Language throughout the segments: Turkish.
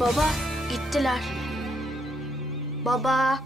Baba gittiler. Baba.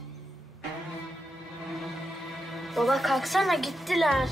Baba kalksana gittiler.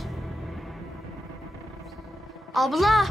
Abla.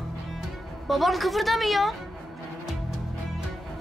Babam kıpırdamıyor.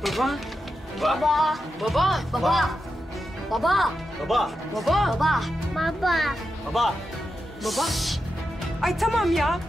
Baba. Baba. Baba. Baba. Baba. Baba, Baba. Baba. Baba. baba. Baba. Ay tamam ya.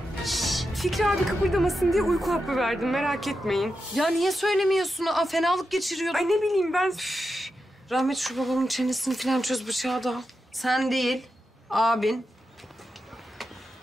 Fikri abi kıpırdamasın diye uyku hapı verdim merak etmeyin. Ya niye söylemiyorsun? Aa, fenalık geçiriyor. Ay ne bileyim ben. Üf. Rahmet şu babamın çenesini falan çöz bıçağı da. Sen değil, abin.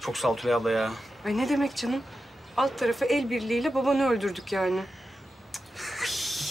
Çok sağ ol Tülay abla ya. Ay ne demek canım? Alt tarafı el birliğiyle babanı öldürdük yani.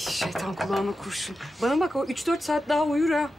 Şeytan kulağına kurşun. Bana bak o üç dört saat daha uyur ha.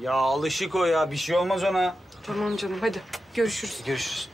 Ya alışık o ya. Bir şey olmaz ona. Tamam canım hadi görüşürüz. Görüşürüz.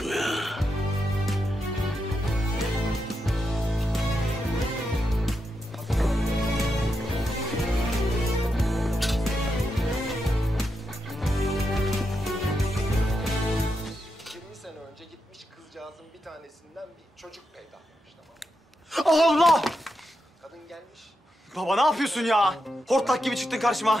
Yapıyorsun ya? Hortlak gibi çıktın karşıma.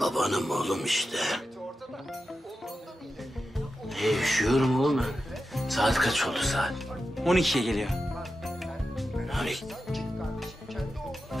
Babanım oğlum işte. Ne üşüyorum oğlum ben. Saat kaç oldu saat? 12'ye geliyor. Hani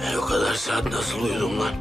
ben o kadar saat nasıl uyudum lan?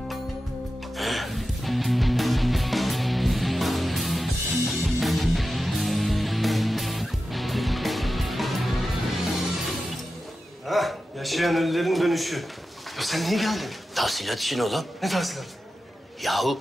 Hah, yaşayan ölülerin dönüşü. Ya sen niye geldin? Tahsilat için oğlum. Ne tahsilatı? Yahu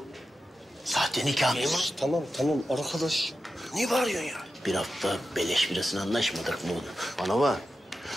sahte nikah memur. Tamam, tamam arkadaş. Niye bağırıyorsun ya? Bir hafta beleş birasını anlaşmadık mı oğlum? Bana bak.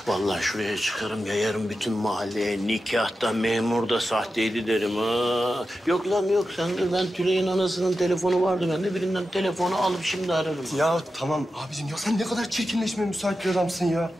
Vallahi şuraya çıkarım yayarım bütün mahalleye. Nikahta memur da sahteydi derim ha. Yok lan yok sen de ben Tülay'ın anasının telefonu vardı. Ben de birinden telefonu alıp şimdi ararım. Ya tamam abicim ya sen ne kadar çirkinleşmeye müsait bir adamsın ya.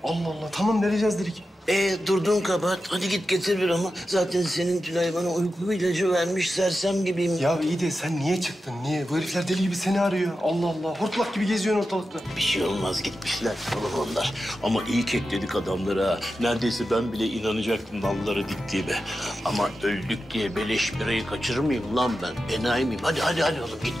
Allah Allah tamam vereceğiz dedik. E durduğun kabahat. Hadi git getir bir ama. Zaten senin Tülay bana uyku ilacı vermiş sersem gibiyim. Ya iyi de sen niye çıktın niye? Bu herifler deli gibi seni arıyor. Allah Allah hortlak gibi geziyorsun ortalıkta. Bir şey olmaz gitmişler oğlum onlar. Ama iyi kekledik adamları ha. Neredeyse ben bile inanacaktım nalları diktiğime. Ama öldük diye beleş birayı kaçırır mıyım lan ben? Enayi miyim? Hadi hadi hadi oğlum git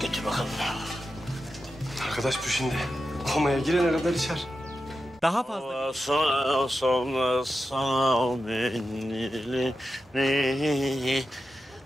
getir bakalım. Arkadaş bu şimdi komaya girene kadar içer. Daha fazla Sana sonra sana beni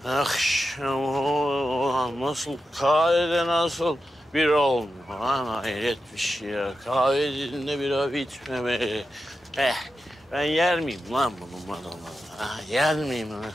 akşam nasıl kahvede nasıl bir olma hayret bir şey ya kahvede bira bitmemeli. Eh ben yer miyim lan bunun adamı? Ha, yer miyim lan?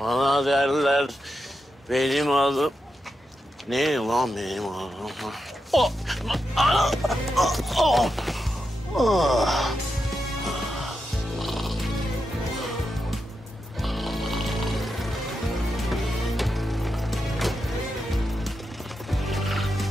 Bana derler benim adım ne lan benim adım? Oh! Ah! Ah! Ah! Ah!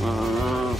Ah.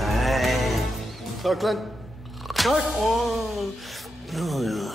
Ay. Kalk lan. Kalk. Ne oluyor?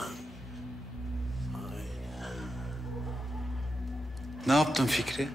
Ne yaptın Fikri?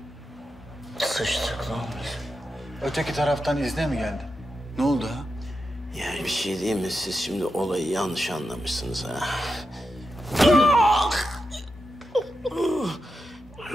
Sıçtık lan biz. Öteki taraftan izne mi geldi? Ne oldu ha? Yani bir şey değil mi? Siz şimdi olayı yanlış anlamışsınız ha.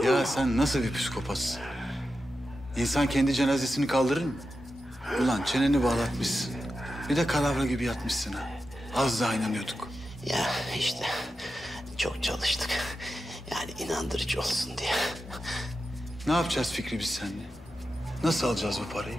Ya sen nasıl bir psikopatsın? İnsan kendi cenazesini kaldırır mı? Ulan çeneni bağlatmışsın. Bir de kalavra gibi yatmışsın ha. Az daha inanıyorduk. Ya işte çok çalıştık. Yani inandırıcı olsun diye. Ne yapacağız Fikri biz seninle? Nasıl alacağız bu parayı?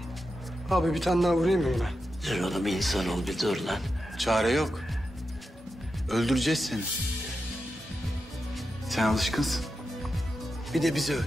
Abi bir tane daha vurayım mı buna? Dur oğlum insan ol bir dur lan. Çare yok. Öldüreceğiz seni. Sen alışkınsın. Bir de bizi öl.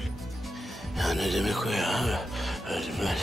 Ya ne demek o ya? Ölmez.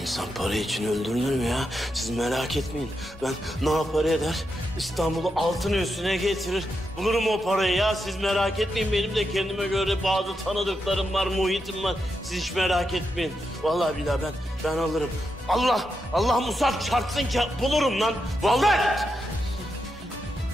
İnsan para için öldürülür mü ya? Siz merak etmeyin. Ben ne yapar eder? İstanbul'u altın üstüne getirir. Bulurum o parayı ya. Siz merak etmeyin. Benim de kendime göre bazı tanıdıklarım var, muhitim var. Siz hiç merak etmeyin. Vallahi billahi ben Ben alırım. Allah, Allah Musab çarpsın ki bulurum lan. Vallahi.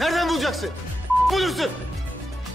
Nereden bulacaksın? Bulursun.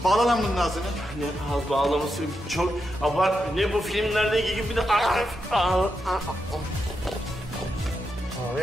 Bağla lan bunun ağzını. Ne az bağlaması çok abart. Ne bu filmlerdeki gibi bir de... Ah, ah, ah.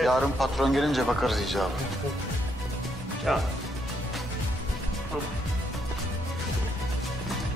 Yarın patron gelince bakarız icabı. Ya.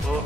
O.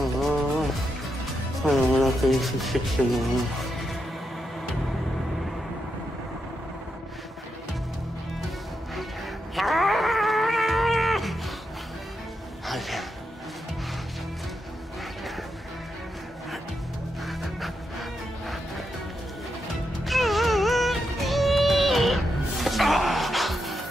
Allah. Allah koyayım şimdi.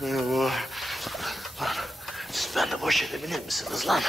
Merhaba. Lan, siz beni boş edebilir misiniz lan?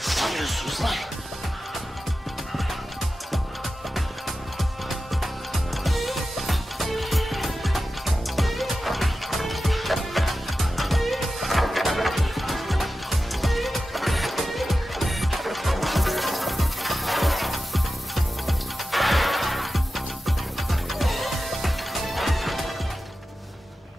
Sanıyorsunuz? Lan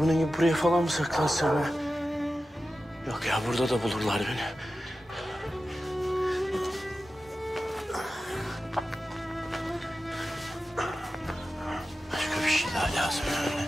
bunun gibi buraya falan mı saklansam ha? Yok ya burada da bulurlar beni. Başka bir şey daha lazım yani.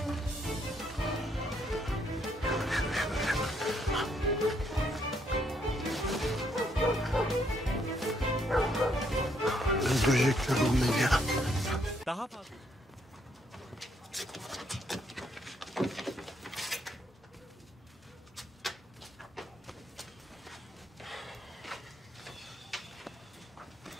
Öldürecekler oğlum beni ya.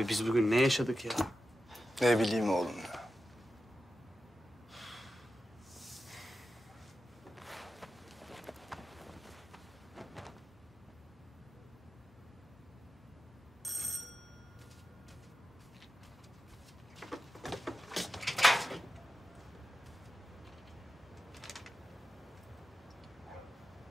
Abi biz bugün ne yaşadık ya? Ne bileyim oğlum ya.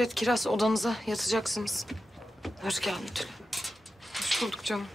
Fikret Kiraz odanıza yatacaksınız. Hoş geldin Tülay. Hoş bulduk canım.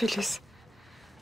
Filiz.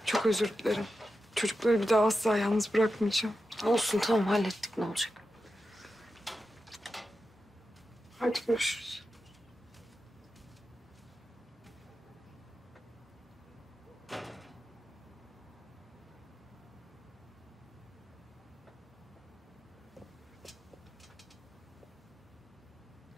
Çok özür dilerim. Çocukları bir daha asla yalnız bırakmayacağım. Olsun tamam hallettik ne olacak? Hadi görüşürüz.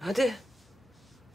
Hadi.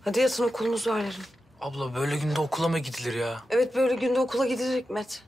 Hadi yatın okulunuz var yarın. Abla böyle günde okula mı gidilir ya? Evet böyle günde okula gidilir Hikmet.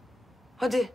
Hadi.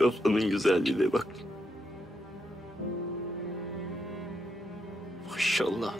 Kafanın güzelliğine bak. Maşallah.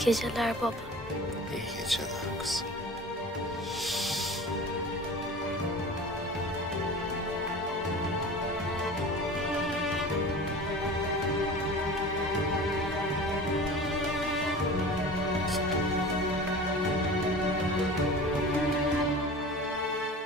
İyi geceler baba. İyi geceler kızım.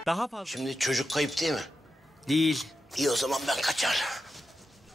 Daha fazla. Şimdi çocuk kayıp değil mi? Değil. İyi o zaman ben kaçar.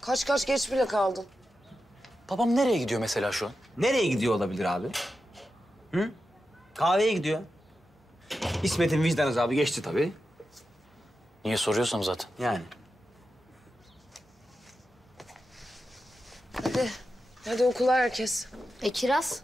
Kaç kaç geç bile kaldın. Babam nereye gidiyor mesela şu an? Nereye gidiyor olabilir abi? Hı? Kahveye gidiyor. İsmet'in vicdan azabı geçti tabii. Niye soruyorsam zaten. Yani. Hadi. Hadi okula herkes. E Kiraz?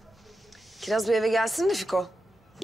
Kiraz bir eve gelsin de Fiko.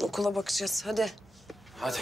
Okula bakacağız. Hadi. Hadi.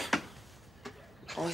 Ay.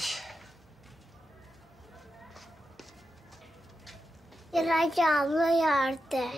Kiraz abla yardı.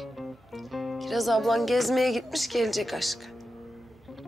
Kiraz ablan gezmeye gitmiş gelecek aşkı.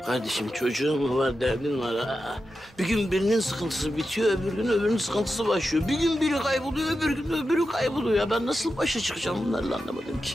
Kardeşim çocuğun mu var, derdin var ha? Bir gün birinin sıkıntısı bitiyor, öbür gün öbürünün sıkıntısı başlıyor. Bir gün biri kayboluyor, öbür gün öbürü kayboluyor. Ya ben nasıl başa çıkacağım bunlarla anlamadım ki.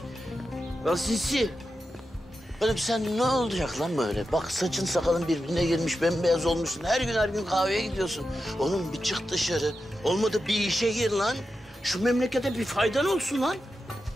Ya Sisi, oğlum sen ne olacak lan böyle? Bak saçın sakalın birbirine girmiş, bembeyaz olmuşsun. Her gün her gün kahveye gidiyorsun. Oğlum bir çık dışarı. Olmadı bir işe gir lan. Şu memlekete bir faydan olsun lan.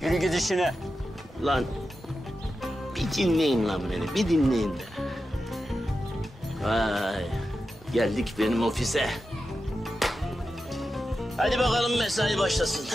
Yürü git işine. Lan bir dinleyin lan beni, bir dinleyin de. Vay, geldik benim ofise. Hadi bakalım mesai başlasın.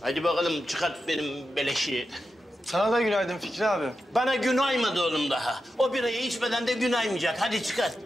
Hadi bakalım çıkart benim beleşi. Sana da günaydın Fikri abi. Bana gün aymadı oğlum daha. O birayı içmeden de gün aymayacak. Hadi çıkart.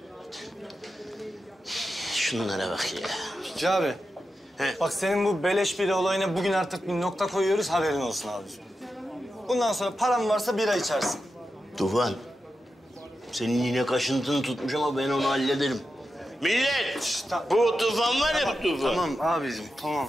Şunlara bak ya. Fikri abi. He. Bak senin bu beleş bira olayına bugün artık bir nokta koyuyoruz haberin olsun abiciğim. Bundan sonra paran varsa bira içersin. Tufan, senin yine kaşıntını tutmuş ama ben onu hallederim. Millet, ta- bu tufan var ya bu tufan. Tamam abicim tamam.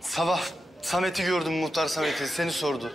Sabah Samet'i gördüm muhtar Samet'i seni sordu.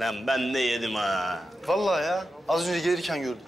Lan ben de yedim ha. Vallahi ya az önce gelirken gördüm.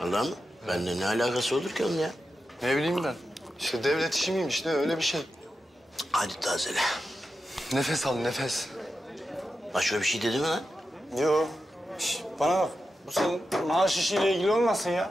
Allah mı? Bende ne alakası olur ki onun ya? Ne bileyim ben. İşte devlet işi miymiş ne öyle bir şey. Hadi tazele. Nefes al nefes. Başka bir şey dedi mi lan? Yo. Şş, bana bak. Bu senin maaş işiyle ilgili olmasın ya.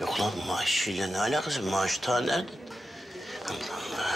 Yok lan maaşıyla ne alakası? Maaş ta nerede? Allah Allah.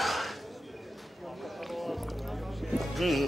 Hı.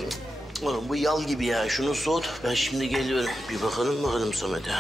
Oğlum bu yal gibi ya. Şunu soğut. Ben şimdi geliyorum. Bir bakalım bakalım Samet'e.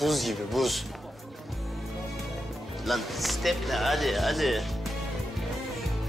Buz gibi buz. Lan steple hadi hadi.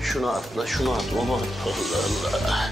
Şunu atla, şunu atla. Aman Allah Allah.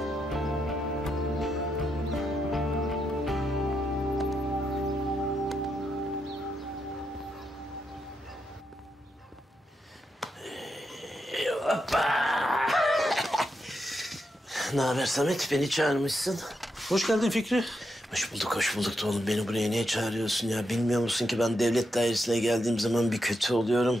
Ne haber Samet? Beni çağırmışsın. Hoş geldin Fikri. Hoş bulduk, hoş bulduk da oğlum. Beni buraya niye çağırıyorsun ya? Bilmiyor musun ki ben devlet dairesine geldiğim zaman bir kötü oluyorum.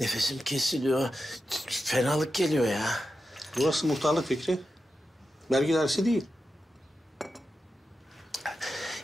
Nefesim kesiliyor. Fenalık geliyor ya. Burası muhtarlık Fikri. Vergi dairesi değil.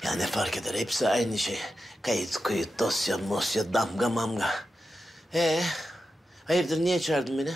Ya ne fark eder? Hepsi aynı şey. Kayıt, kuyut, dosya, mosya, damga, mamga. Ee, hayırdır niye çağırdın beni?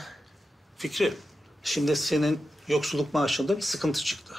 Fikri, şimdi senin yoksulluk maaşında bir sıkıntı çıktı.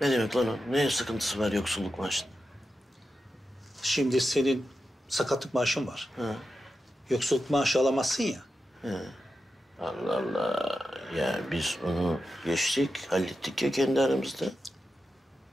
Ne demek lan o? Ne sıkıntısı var yoksulluk maaşında? Şimdi senin sakatlık maaşın var. Ha. Yoksulluk maaşı alamazsın ya. He. Allah Allah. Ya biz onu geçtik, hallettik ya kendi aramızda.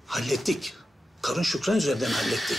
Hallettik. Karın Şükran üzerinden hallettik.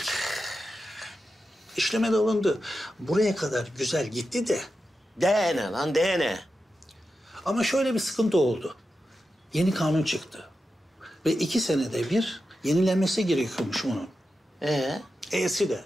İşleme de alındı. Buraya kadar güzel gitti de. De ne lan de ne? Ama şöyle bir sıkıntı oldu. Yeni kanun çıktı. Ve iki senede bir yenilenmesi gerekiyormuş bunun. Ee? E'si de.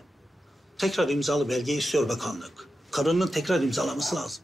Tekrar imzalı belge istiyor bakanlık. Karının tekrar imzalaması lazım.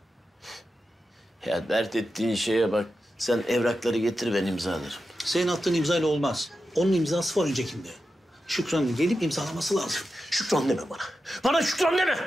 Ya dert ettiğin şeye bak. Sen evrakları getir ben imzalarım. Senin attığın imzayla olmaz. Onun imzası var öncekinde. Şükran'ın gelip imzalaması lazım. Şükran deme bana. Bana şükran deme.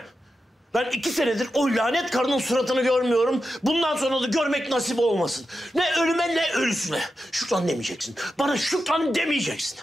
Ben iki senedir o lanet karının suratını görmüyorum. Bundan sonra da görmek nasip olmasın. Ne ölüme ne ölüsüne. Şükran demeyeceksin. Bana şükran demeyeceksin.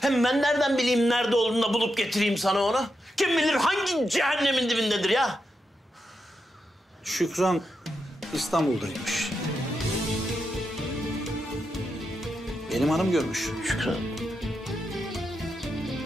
Hem ben nereden bileyim nerede olduğunu da bulup getireyim sana onu? Kim bilir hangi cehennemin dibindedir ya? Şükran İstanbul'daymış. Benim hanım görmüş. Şükran.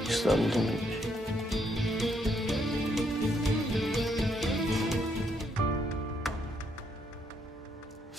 İstanbul'da mıymış?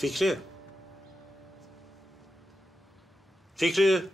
Fikri. Fikri.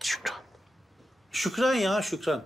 Şükran. Şükran ya Şükran.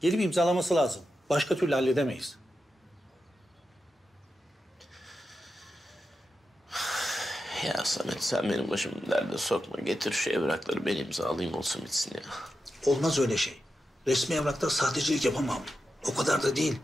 Gelip imzalaması lazım. Başka türlü halledemeyiz. Ya Samet sen benim başımı derde sokma. Getir şu evrakları ben imzalayayım olsun bitsin ya. Olmaz öyle şey. Resmi evrakta sahtecilik yapamam. O kadar da değil.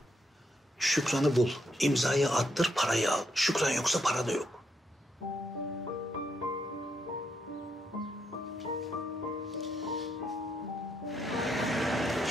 Şükran'ı bul. imzayı attır, parayı al. Şükran yoksa para da yok.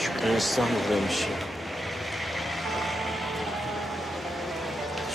Şükran İstanbul'daymış ya.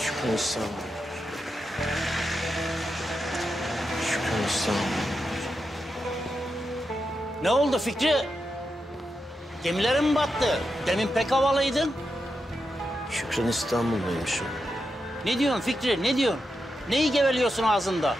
Şükran İstanbul. Şükran İstanbul. Ne oldu Fikri? Gemilerin mi battı? Demin pek havalıydın. Şükran İstanbul'daymış o. Ne diyorsun Fikri, ne diyorsun? Neyi geveliyorsun ağzında?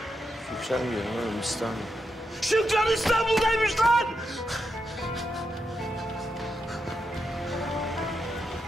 Şükran diyorum oğlum İstanbul. Şükran İstanbul'daymış lan!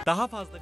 Daha fazla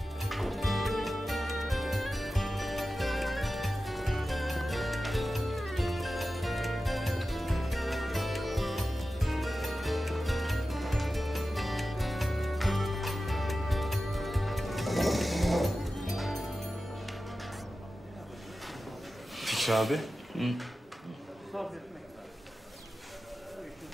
Abi.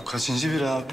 Bu kaçıncı bir abi?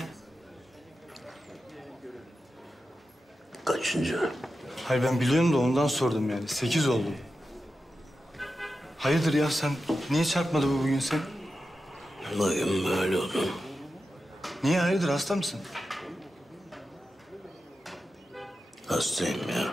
Kaçıncı? Hayır ben biliyorum da ondan sordum yani. Sekiz oldu. Hayırdır ya sen niye çarpmadı bu bugün sen? Bugün böyle oldu. Niye hayırdır hasta mısın? Hastayım ya.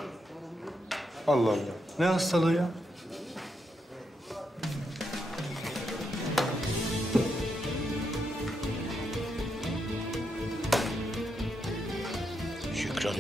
Allah Allah. Ne hastalığı ya?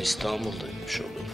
İstanbul'daymış oğlum.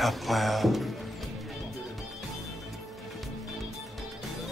Yapma ya.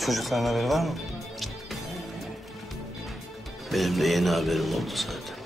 Çocukların haberi var mı? Benim de yeni haberim oldu zaten.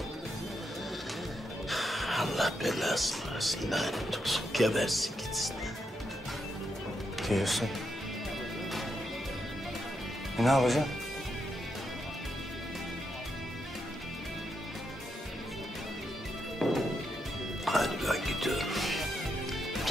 Allah belasını versin, lanet olsun. Gebersin gitsin. Diyorsun. E ne yapacaksın?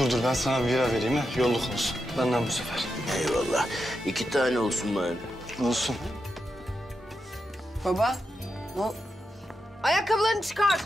Dur dur ben sana bir bira vereyim ha. Yolluk olsun. Benden bu sefer. Eyvallah. İki tane olsun bari. Olsun. Baba, ne Ayakkabılarını çıkar.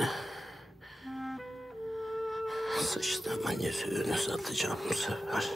Seni. Sıçtığımın yüzüğünü satacağım bu sefer.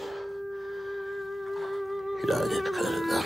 Lanet karıdan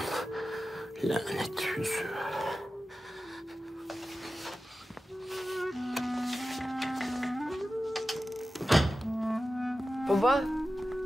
lanet yüzüğü. Baba,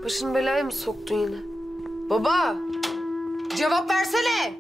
başını belaya mı soktun yine? Baba, cevap versene.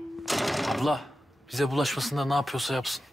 Abla bize bulaşmasında ne yapıyorsa yapsın.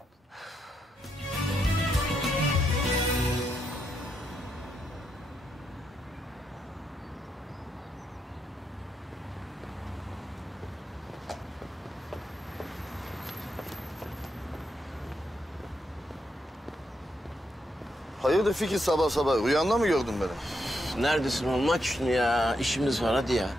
Hayırdır Fikir sabah sabah? Rüyanda mı gördün beni? Neredesin oğlum? Aç şunu ya. İşimiz var hadi ya.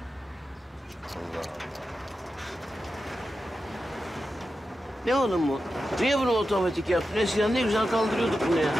Ne oğlum bu? Niye bunu otomatik yaptın? Eskiden ne güzel kaldırıyorduk bunu ya.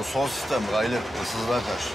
O son sistem Raylı. Hırsızlığa karşı.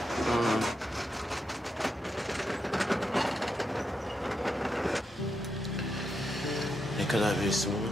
Ne kadar verirsin bunu?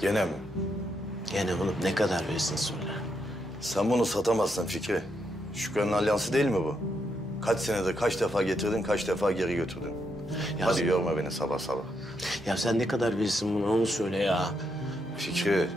Gene mi? Gene oğlum ne kadar verirsin söyle. Sen bunu satamazsın Fikri. Şükran'ın alyansı değil mi bu? Kaç senedir kaç defa getirdin, kaç defa geri götürdün. Ya- Hadi yorma beni sabah sabah. Ya sen ne kadar verirsin bunu onu söyle ya. Fikri,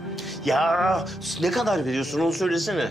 Ya ne kadar veriyorsun onu söylesene.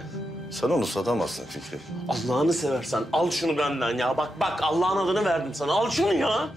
sen onu satamazsın Fikri. Allah'ını seversen al şunu benden ya. Bak bak Allah'ın adını verdim sana. Al şunu ya.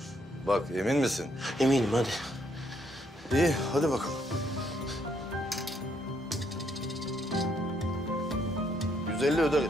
Bak emin misin? Eminim hadi. İyi, hadi bakalım. 对六六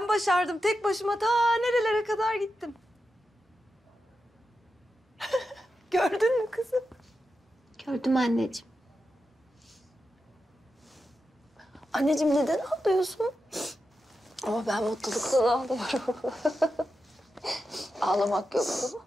Ben başardım tek başıma ta nerelere kadar gittim. Gördün mü kızım? Gördüm anneciğim. Anneciğim neden ağlıyorsun? Ama ben mutluluktan ağlıyorum. Ağlamak yok mi?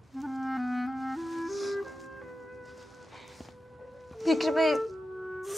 Fikri Bey,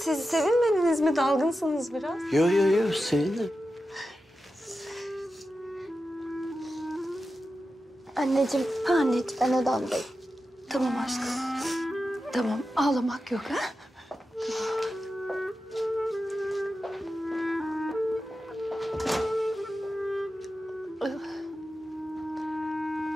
siz sevinmediniz mi? Dalgınsınız biraz. Yo yo yo sevindim. Anneciğim Ha anneciğim, ben odamdayım. Tamam aşkım. Tamam, ağlamak yok ha?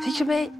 Fikri Bey.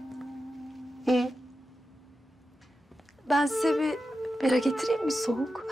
Ben size bir bira getireyim mi soğuk?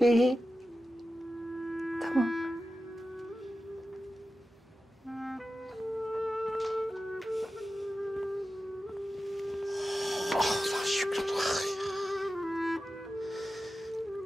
Tamam.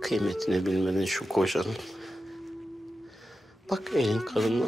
Kıymetini bilmedin şu kocanın. Bak elin kadınla.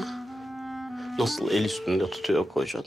Nasıl el üstünde tutuyor kocan.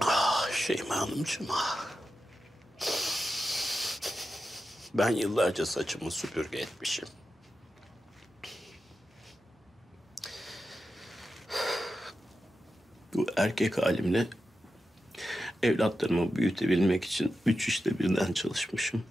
Ah Şeyma Hanımcığım ah. Ben yıllarca saçımı süpürge etmişim. Bu erkek halimle evlatlarımı büyütebilmek için üç işte birden çalışmışım.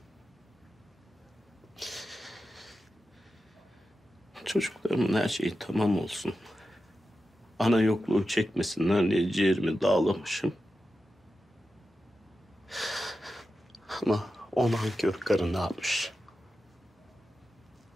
Çocuklarımın her şeyi tamam olsun. Ana yokluğu çekmesinler diye ciğerimi dağlamışım. Ama o nankör karı ne yapmış?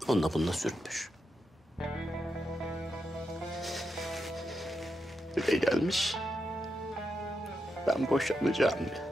Onunla bununla sürtmüş. De gelmiş. Ben boşanacağım diye.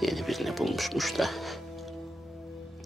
Yeni birini bulmuşmuş da.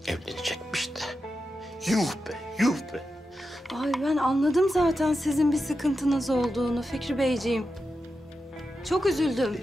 Evlenecekmiş de. Yuh be, yuh be. Ay ben anladım zaten sizin bir sıkıntınız olduğunu Fikri Beyciğim. Çok üzüldüm.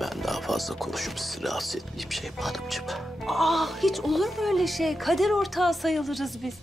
Ben daha fazla konuşup sizi rahatsız etmeyeyim şey Hanımcığım. Aa hiç olur mu öyle şey? Kader ortağı sayılırız biz.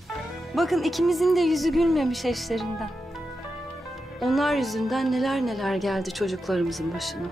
Bakın ikimizin de yüzü gülmemiş eşlerinden. Onlar yüzünden neler neler geldi çocuklarımızın başına.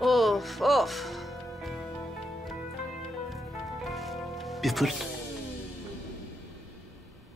Of of. Bir fırt.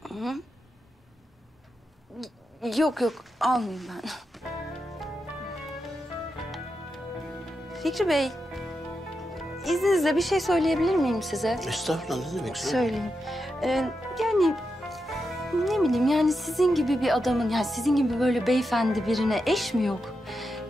Hı? Yok yok almayayım ben. Fikri Bey, izninizle bir şey söyleyebilir miyim size? Estağfurullah ne demek? Söyleyeyim. Ee, yani ne bileyim yani sizin gibi bir adamın yani sizin gibi böyle beyefendi birine eş mi yok?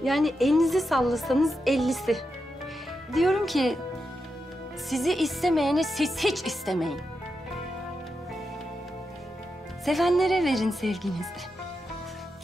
Yani elinizi sallasanız ellisi. Diyorum ki sizi istemeyene siz hiç istemeyin. Sevenlere verin sevginizi.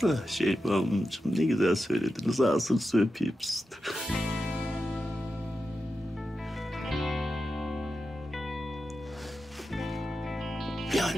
Ah Şeyma Hanımcığım ne güzel söylediniz. Ağzınızı öpeyim sizin.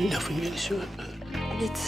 Lafın gelişi. Evet.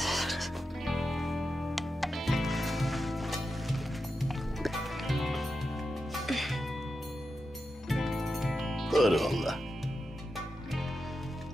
Doğru valla.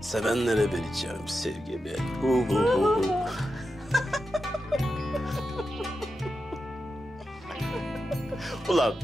Sevenlere vereceğim sevgimi. Hu hu. Ulan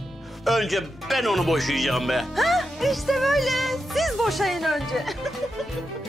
önce ben onu boşayacağım be. İşte böyle. Siz boşayın önce.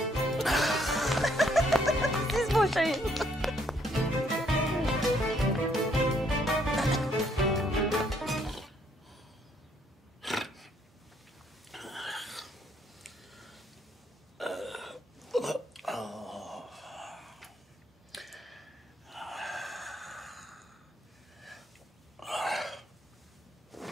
Siz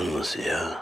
boşayın. Ne boşanması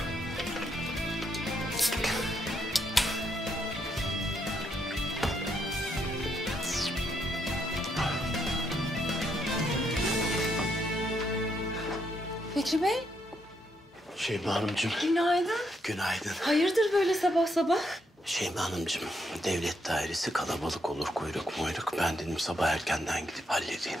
Şeyma Hanımcığım, günaydın. günaydın. Hayırdır böyle sabah sabah? Şeyma Hanımcığım, devlet dairesi kalabalık olur, kuyruk muyruk. Ben dedim sabah erkenden gidip halledeyim.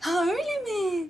Ha öyle mi?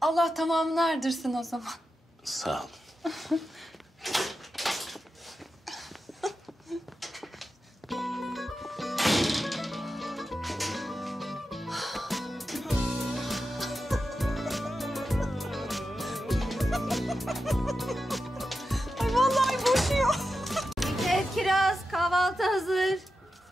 Allah tamamını erdirsin o zaman. Sağ ol. kahvaltı hazır.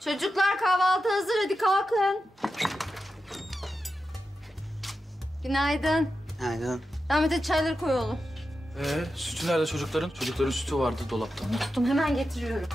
Çocuklar kahvaltı hazır. Hadi kalkın. Günaydın. Günaydın. Ahmet'e çayları koyalım. Ee, sütü nerede çocukların? Çocukların sütü vardı dolapta. Unuttum. Hemen getiriyorum.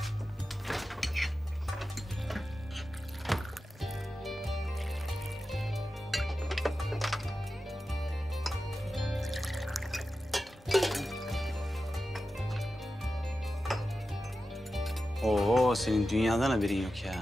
Senin dünyadan haberin yok ya.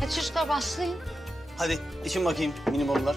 Hadi çocuklar başlayın. Hadi için bakayım minimumlar.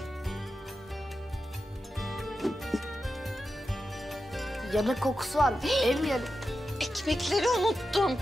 Yanık kokusu var. Ev yanık. Ekmekleri unuttum.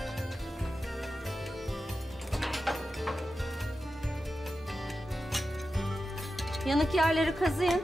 Yanık yerleri kazıyın.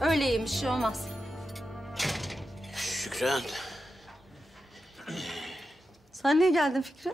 Öyle bir şey olmaz. Şükran, Sen niye geldin Fikri?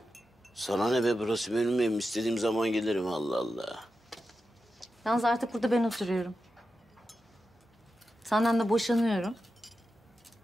sana ne be burası benim evim. İstediğim zaman gelirim Allah Allah. Yalnız artık burada ben oturuyorum. Senden de boşanıyorum.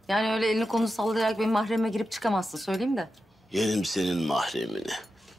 Yani öyle elini kolunu sallayarak benim mahreme girip çıkamazsın söyleyeyim de. Yerim senin mahremini.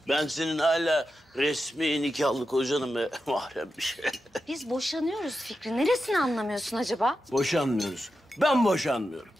Ben senin hala resmi nikahlı kocanım ve mahrem bir şey. Biz boşanıyoruz Fikri. Neresini anlamıyorsun acaba? Boşanmıyoruz. Ben boşanmıyorum.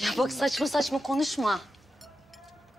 Ya bak saçma saçma konuşma.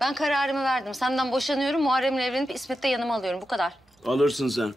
Ben kararımı verdim. Senden boşanıyorum. Muharrem'le evlenip İsmet'i de yanıma alıyorum. Bu kadar. Alırsın sen.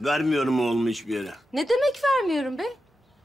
Vermiyorum oğlumu hiçbir yere. Ne demek vermiyorum be?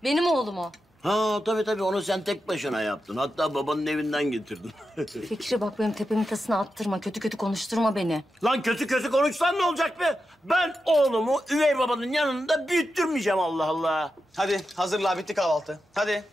Benim oğlum o. Ha tabii tabii onu sen tek başına yaptın. Hatta babanın evinden getirdin. Fikri bak benim tepemin tasını attırma. Kötü kötü konuşturma beni. Lan kötü kötü konuşsan ne olacak be? Ben oğlumu üvey babanın yanında büyüttürmeyeceğim Allah Allah. Hadi hazırla bitti kahvaltı. Hadi.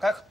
Kalk.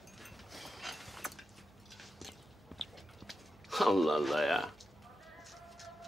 Allah Allah ya.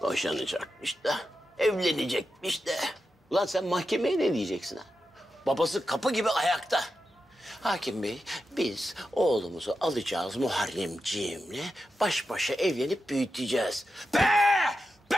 Boşanacakmış da, evlenecekmiş de. Ulan sen mahkemeye ne diyeceksin ha? Babası kapı gibi ayakta. Hakim Bey, biz oğlumuzu alacağız Muharremciğimle baş başa evlenip büyüteceğiz. Be! Be!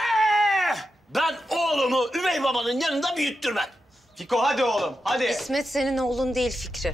Ben oğlumu üvey babanın yanında büyüttürmem. Fiko hadi oğlum hadi. İsmet senin oğlun değil Fikri.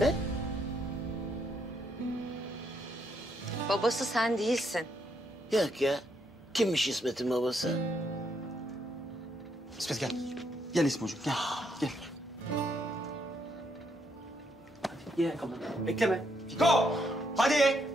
Ne? Babası sen değilsin. Yok ya. Kimmiş İsmet'in babası? İsmet gel. Gel İsmocuğum gel. Gel. Hadi ye ayakkabılarını. Bekleme. Fiko hadi.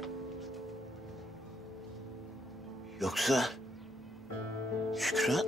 Yoksa Şükran?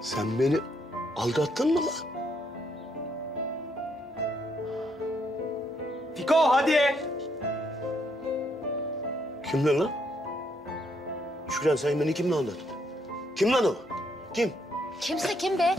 Sen beni aldattın mı lan? Fiko hadi. Kimler lan? Şükran sen beni kimle aldattın? Kim lan o? Kim? Kimse kim be?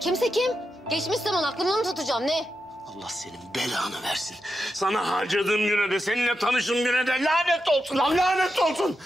Kimse kim? Geçmiş zaman aklımda mı tutacağım ne? Allah senin belanı versin. Sana harcadığım güne de seninle tanıştığım güne de lanet olsun lan lanet olsun.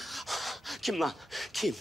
Kim lan? Kim?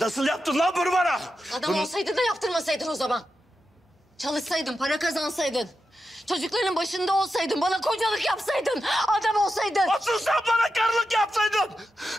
Nasıl yaptın lan bunu bana? Adam Bunu- olsaydın da yaptırmasaydın o zaman. Çalışsaydın, para kazansaydın. Çocukların başında olsaydın, bana kocalık yapsaydın, adam olsaydın. Asıl sen bana karılık yapsaydın.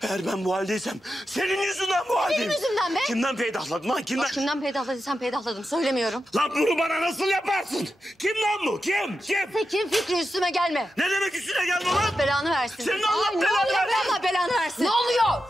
Eğer ben bu haldeysem senin yüzünden bu haldeyim. Benim yüzümden be. Kimden peydahladın lan kimden? Bak kimden peydahladıysam peydahladım, söylemiyorum. Lan bunu bana nasıl yaparsın? Kim lan bu? Kim? Kim? Peki Fikri üstüme gelme. Ne demek üstüne gelme lan? Allah belanı versin. Senin Allah Ay, ne belanı oluyor be? versin. Allah belanı versin. Ne oluyor?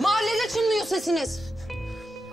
Mahallede çınlıyor sesiniz.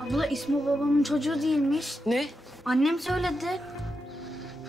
Abla ismi babamın çocuğu değilmiş. Ne? Annem söyledi.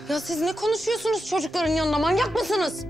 Ya siz ne konuşuyorsunuz çocukların yanında? Manyak mısınız?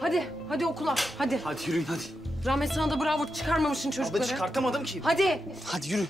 Hadi, hadi okula. Hadi. Hadi yürüyün hadi. Rahmet sana da bravo çıkarmamışsın çocukları. Abla çıkartamadım ki. Hadi. Hadi yürü.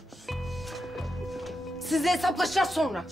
Sizle hesaplaşacağız sonra.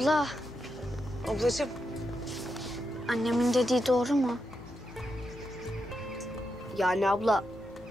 Abla, Ablacığım. annemin dediği doğru mu? Yani abla,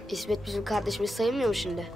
İsmet bizim kardeşimiz sayılmıyor mu şimdi?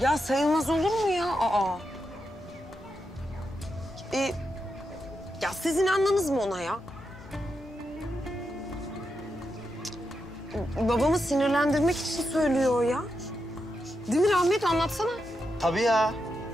Ya sayılmaz olur mu ya? Aa. E, ya siz inandınız mı ona ya? Babamı sinirlendirmek için söylüyor o ya. Değil mi Rahmet? Anlatsana. Tabii ya.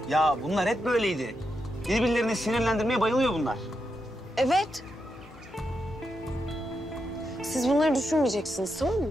Ya bunlar hep böyleydi. Birbirlerini sinirlendirmeye bayılıyor bunlar. Evet. Siz bunları düşünmeyeceksiniz tamam mı?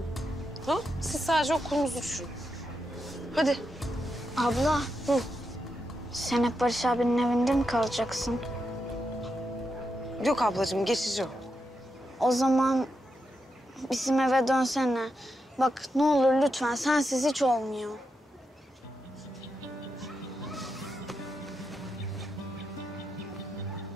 Ha? Siz sadece okulunuzu düşünün. Hadi. Abla. Sen hep Barış abinin evinde mi kalacaksın? Yok ablacığım geçici o. O zaman bizim eve dönsene. Bak ne olur lütfen sensiz hiç olmuyor.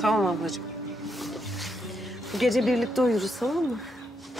Tamam ablacığım. Bu gece birlikte uyuruz tamam mı?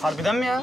Harbiden mi ya?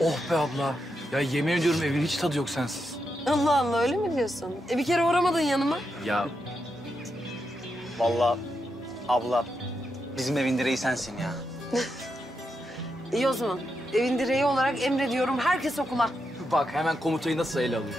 Oh be abla. Ya yemin ediyorum evin hiç tadı yok sensiz. Allah Allah öyle mi diyorsun? E bir kere uğramadın yanıma. Ya Vallahi abla bizim evin direği sensin ya. İyi o zaman. Evin direği olarak emrediyorum herkes okula. bak hemen komutayı nasıl ele alıyor.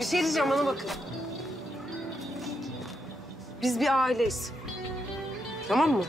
Bir şey diyeceğim bana bakın. Biz bir aileyiz. Tamam mı?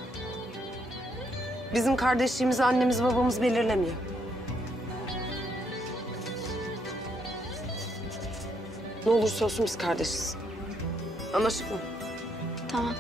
Bizim kardeşliğimizi annemiz babamız belirlemiyor. Ne olursa olsun biz kardeşiz. Anlaştık mı? Tamam.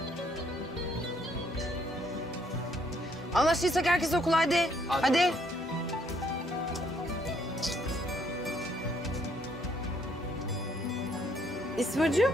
Anlaştıysak herkes okula hadi. Hadi. İsmacığım,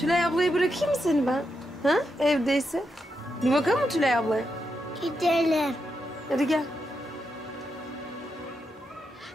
Tülay ablayı bırakayım mı seni ben? Ha? Evdeyse. Bir bakalım mı Tülay ablaya? Gidelim. Hadi gel.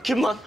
Kim lan?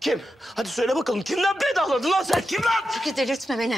Kim? Hadi söyle bakalım kimden pedahladın lan sen? Kim lan? Fikri delirtme beni.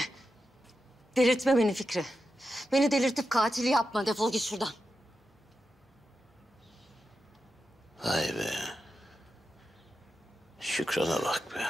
Delirtme beni Fikri. Beni delirtip katili yapma. Defol git şuradan. Vay be. Şükran'a bak be.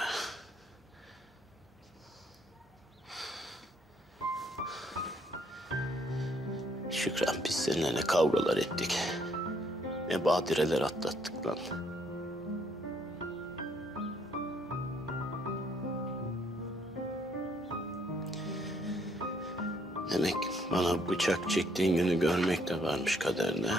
Şükran biz seninle ne kavgalar ettik. Ne badireler atlattık lan. Demek bana bıçak çektiğin günü görmek de varmış kaderine.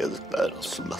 Yazıklar olsun lan.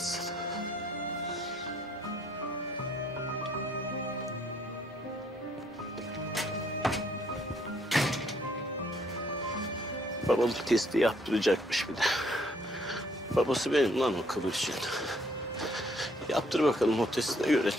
Babalık testi yaptıracakmış bir de. Babası benim lan o kıvırcığın. Yaptır bakalım o testine göre.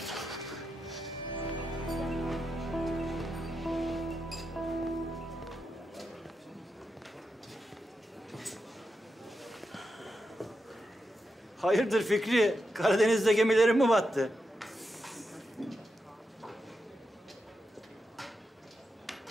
Hayırdır Fikri? Karadeniz'de gemilerin mi battı?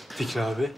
Fikri abi.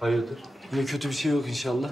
Hayırdır? Yine kötü bir şey yok inşallah.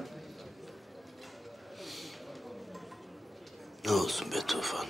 Ne olsun be Tufan?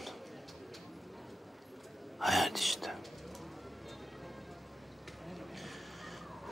Hayat işte.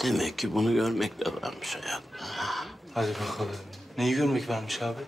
Demek ki bunu görmek de varmış hayatta. Hadi bakalım. Neyi görmek varmış abi?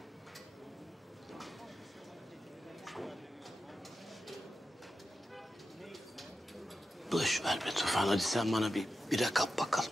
Boş ver be Tufan. Hadi sen bana bir bira kap bakalım.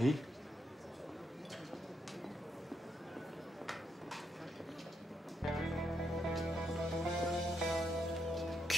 İyi.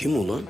Kim ulan?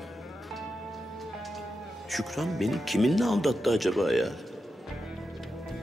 Şükran beni kiminle aldattı acaba ya?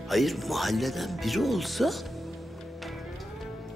Hayır mahalleden biri olsa...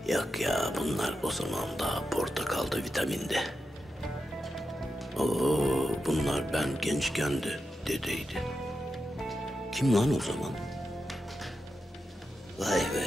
Yok ya bunlar o zaman daha portakalda vitaminde. Oo bunlar ben gençken de dedeydi. Kim lan o zaman? Vay be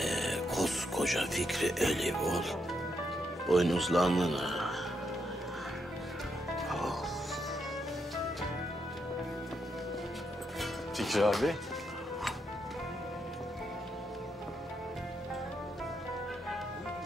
koskoca Fikri Eli bol. Boynuzlu Fikri abi.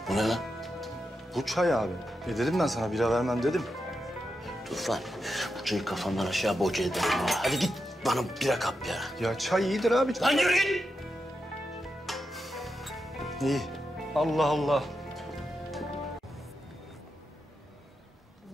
Bu ne lan? Bu çay abi. E dedim ben sana bira vermem dedim. Tufan, bu çayı kafandan aşağı boca ederim ha. Hadi git bana bira kap ya. Ya çay iyidir abi. Lan yürü git! İyi. Allah Allah.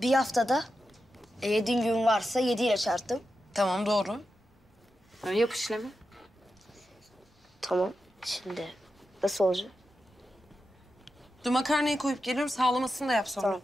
Bir haftada e, yediğin gün varsa yediyle çarptım. Tamam doğru. Yap işlemi. Tamam. Şimdi nasıl olacak? Dur makarnayı koyup geliyorum. Sağlamasını da yap sonra. Tamam.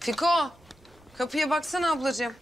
Fiko, kapıya baksana ablacığım.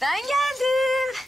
Ben geldim.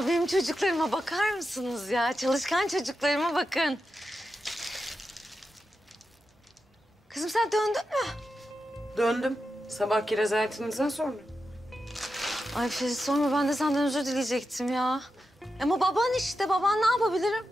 Ya benim çocuklarıma bakar mısınız ya? Çalışkan çocuklarıma bakın. Kızım sen döndün mü? Döndüm. Sabah rezayetinizden sonra. Ay Filiz sorma ben de senden özür dileyecektim ya. Ama baban işte baban ne yapabilirim?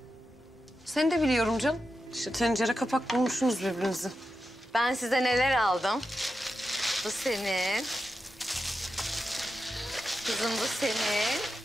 Seni de biliyorum canım. İşte tencere kapak bulmuşsunuz birbirinizi. Ben size neler aldım? Bu senin. Kızım bu senin.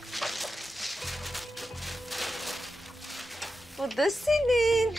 Bu da senin.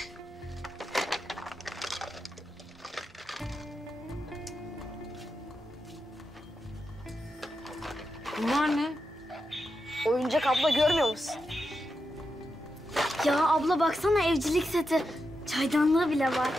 Bunlar ne? Oyuncak abla görmüyor musun? Ya abla baksana evcilik seti. Çaydanlığı bile var.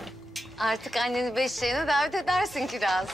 Artık anneni beşliğine davet edersin Kiraz.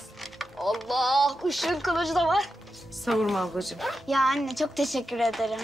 Allah ışığın kılıcı da var. Savurma ablacığım. Ya anne çok teşekkür ederim.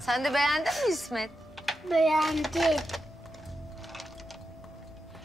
Sen de beğendin mi İsmet? Beğendim.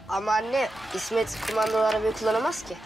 Ama anne İsmet kumandalı arabayı kullanamaz ki.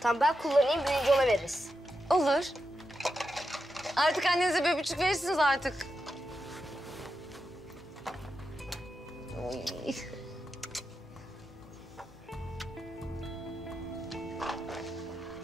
Tamam ben kullanayım büyüyünce ona veririz. Olur. Artık annenize bir buçuk verirsiniz artık. Oy.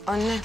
Anne.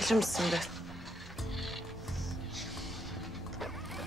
Gelir misin bir?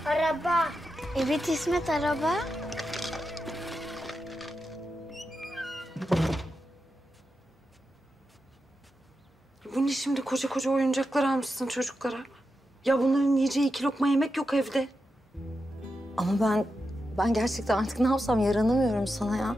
Araba. Evet İsmet araba. Bu ne şimdi koca koca oyuncaklar almışsın çocuklara? Ya bunların yiyeceği iki lokma yemek yok evde. Ama ben ben gerçekten artık ne yapsam yaranamıyorum sana ya.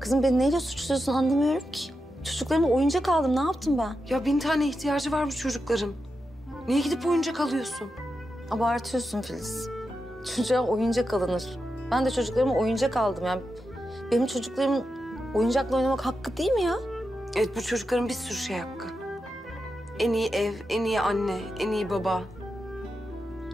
Kızım beni neyle suçluyorsun anlamıyorum ki. Çocuklarıma oyuncak aldım ne yaptım ben? Ya bin tane ihtiyacı var bu çocukların. Niye gidip oyuncak alıyorsun? Abartıyorsun Filiz. Çocuğa oyuncak alınır. Ben de çocuklarıma oyuncak aldım yani. Benim çocuklarımın oyuncakla oynamak hakkı değil mi ya? Evet bu çocukların bir sürü şey hakkı. En iyi ev, en iyi anne, en iyi baba.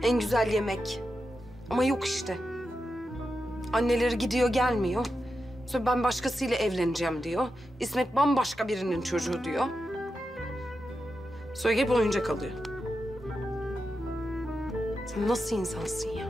En güzel yemek. Ama yok işte. Anneleri gidiyor gelmiyor. Sonra ben başkasıyla evleneceğim diyor. İsmet bambaşka birinin çocuğu diyor. Sonra gelip oyuncak alıyor. Sen nasıl insansın ya?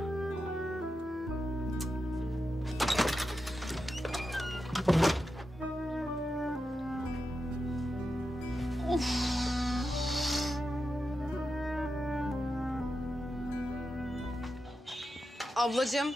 Ablacığım.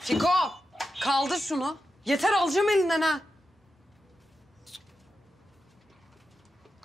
Fiko, kaldır şunu. Yeter alacağım elinden ha.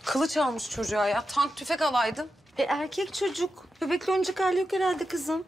Kılıç almış çocuğa ya. Tank tüfek alaydın. E erkek çocuk. Bebekle oyuncak hali yok herhalde kızım.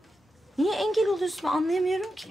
Niye engel oluyorsun anlayamıyorum ki.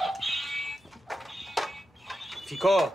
Fiko.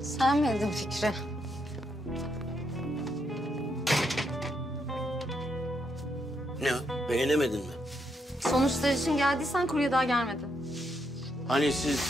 Sen mi edin Fikri? Ne o? Beğenemedin mi? Sonuçlar için geldiysen kurye daha gelmedi. Hani siz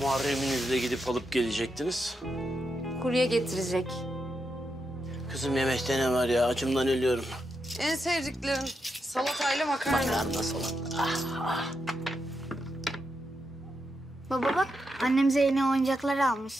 Muharrem'inizle gidip alıp gelecektiniz? Kurye getirecek. Kızım yemekte ne var ya? Acımdan ölüyorum. En sevdiklerim salatayla makarna. Makarna salata. Ah, ah. Baba bak annemize yeni oyuncaklar almış.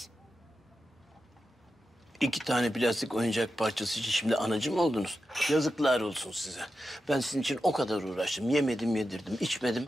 İki tane plastik oyuncak parçası için şimdi anacı mı oldunuz? Yazıklar olsun size. Ben sizin için o kadar uğraştım. Yemedim, yedirdim, içmedim.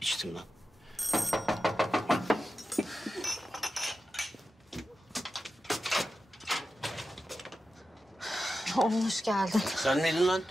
İçtim lan. Oğlum hoş geldin. Sen miydin lan?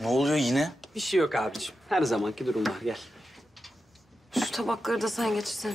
Ne oluyor yine? Bir şey yok abiciğim. Her zamanki durumlar gel. Şu tabakları da sen getirsene.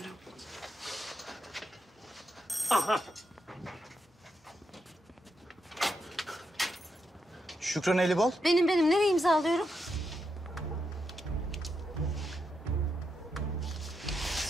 Şükran Elibol. Benim benim. Nereye imzalıyorum?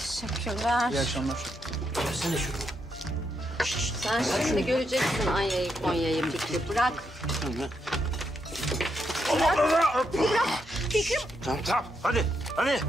Teşekkürler. İyi akşamlar. Versene şunu. Sen şimdi göreceksin Anya'yı, Konya'yı Fikri. Bırak. Fikrim. Tamam tamam hadi hadi.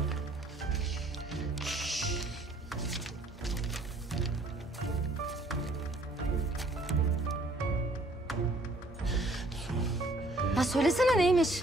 Ya söylesene neymiş?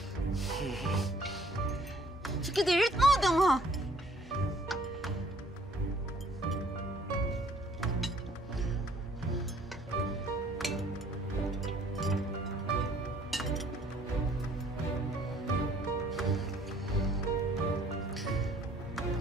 Fikri delirtme adamı.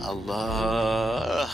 Allah.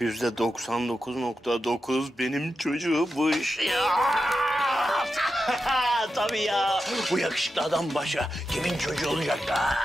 Yüzde 99.9 benim çocuğumuş ya. Tabii ya. Bu yakışıklı adam başa kimin çocuğu olacak da?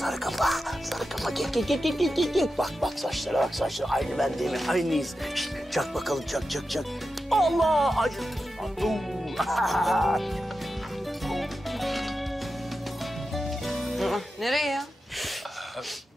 sarı kafa, sarı kafa. Gel, gel, gel, gel, gel, gel, gel. Bak, bak saçlara bak saçlara. Aynı ben değil mi? Aynıyız. Şişt, çak bakalım, çak, çak, çak. Allah! Acı. Nereye ya?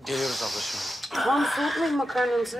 Geliyoruz ablacığım. Tamam soğutmayın makarnanızı.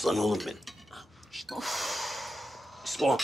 Aslan oğlum benim. İsmo.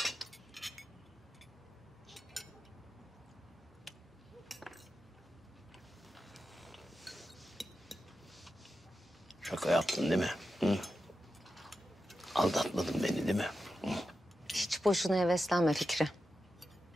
Şaka yaptın değil mi? Hı? Aldatmadın beni değil mi? Hiç boşuna heveslenme Fikri.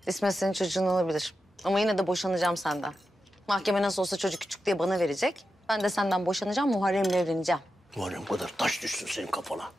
İsmet senin çocuğun olabilir. Ama yine de boşanacağım senden. Mahkeme nasıl olsa çocuk küçük diye bana verecek. Ben de senden boşanacağım, Muharrem'le evleneceğim. Muharrem kadar taş düşsün senin kafana.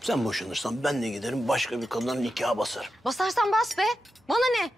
Sen boşanırsan ben de giderim başka bir kadına nikah basarım. Basarsan bas be. Bana ne?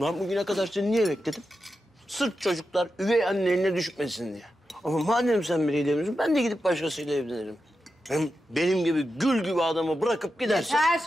Ben bugüne kadar seni niye bekledim? Sırf çocuklar üvey annelerine düşmesin diye. Ama madem sen biriyle evleniyorsun ben de gidip başkasıyla evlenirim. Hem benim gibi gül gibi adamı bırakıp gidersen... Yeter.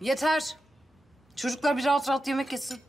Yeter. Çocuklar bir rahat rahat yemek yesin.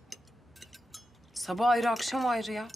Sabah ayrı, akşam ayrı ya.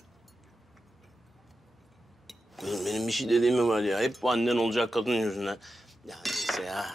Kızım benim bir şey dediğim mi var ya? Hep bu annen olacak kadın yüzünden. Ya neyse ya.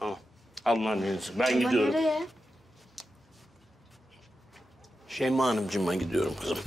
Tamam. Allah'ın izniyle. Ben gidiyorum. Nereye? Şeyma Hanımcığıma gidiyorum kızım.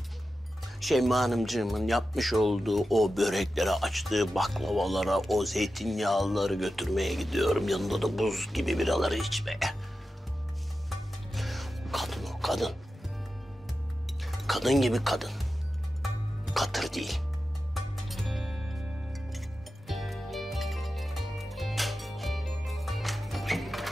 Şeyma Hanımcığımın yapmış olduğu o böreklere, açtığı baklavalara, o zeytinyağlıları götürmeye gidiyorum. Yanında da buz gibi biraları içmeye. Kadın o, kadın. Kadın gibi kadın. Katır değil.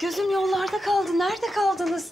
Gözüm yollarda kaldı. Nerede kaldınız?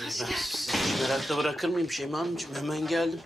Ben sizi merakla bırakır mıyım Şeyma Hanımcığım? Hemen geldim.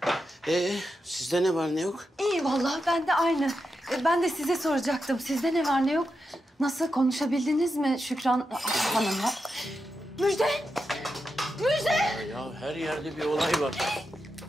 Ee, sizde ne var ne yok? İyi vallahi ben de aynı. E, Ben de size soracaktım. Sizde ne var ne yok? Nasıl konuşabildiniz mi Şükran Hanım'la? Müjde! Müjde! Ya her yerde bir olay var.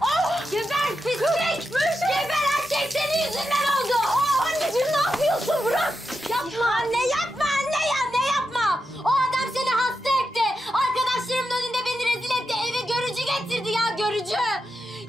Oh! Geber pislik! Geber erkek senin yüzünden oldu. Oh, anneciğim ne yapıyorsun? Bırak! Yapma anne, yapma anne ya, ne yapma? O adam seni hasta etti. Arkadaşlarımın önünde beni rezil etti. Eve görücü getirdi ya, görücü.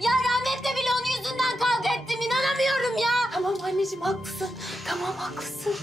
Ya rahmetle bile onun yüzünden kavga ettim. İnanamıyorum ya. Tamam anneciğim haklısın. Tamam haklısın.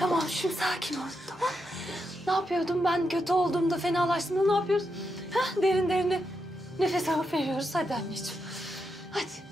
Tamam şimdi sakin ol tamam. Ne yapıyordum ben kötü olduğumda fenalaştığımda ne yapıyoruz? Hah, derin derin nefes alıp veriyoruz. Hadi anneciğim. Hadi.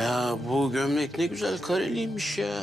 Ya bu gömlek ne güzel kareliymiş ya.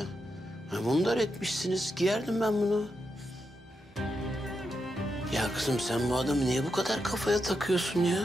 Ha, Bunlar etmişsiniz. Giyerdim ben bunu. Ya kızım sen bu adamı niye bu kadar kafaya takıyorsun ya?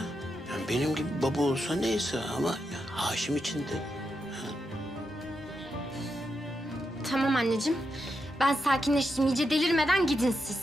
Yani benim gibi baba olsa neyse ama ya Haşim için de. Tamam anneciğim. Ben sakinleştim. İyice delirmeden gidin siz.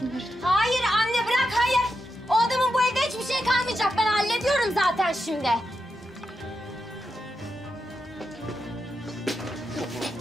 Şunları... Hayır anne bırak hayır. O adamın bu evde hiçbir şey kalmayacak. Ben hallediyorum zaten şimdi.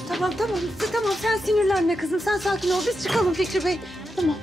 Tamam tamam tamam sen sinirlenme kızım. Sen sakin ol. Biz çıkalım Fikri Bey. Tamam.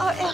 Ay, ay.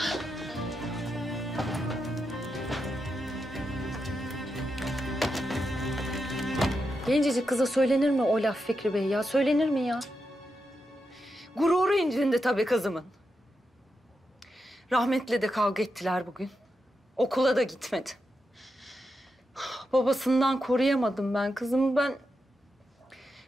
Gencecik kıza söylenir mi o laf Fikri Bey ya? Söylenir mi ya? Gururu incindi tabii kızımın. Rahmetli de kavga ettiler bugün. Okula da gitmedi. Babasından koruyamadım ben kızımı. Ben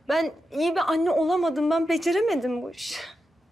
ben iyi bir anne olamadım. Ben beceremedim bu işi.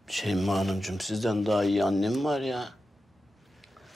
Şeyma Hanımcığım sizden daha iyi annem var ya.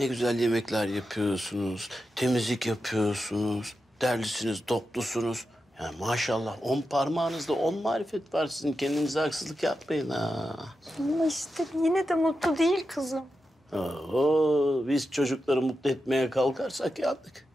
Ne güzel yemekler yapıyorsunuz, temizlik yapıyorsunuz, derlisiniz, toplusunuz. Ya maşallah on parmağınızda on marifet var sizin. Kendinize haksızlık yapmayın ha. Ama işte yine de mutlu değil kızım. Oo, biz çocukları mutlu etmeye kalkarsak yandık.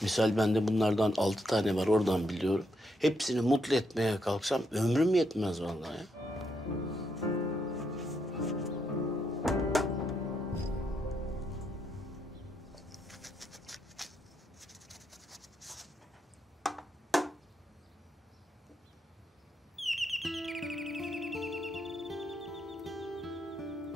Misal bende bunlardan altı tane var oradan biliyorum. Hepsini mutlu etmeye kalksam ömrüm yetmez vallahi.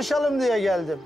Barışalım diye geldim.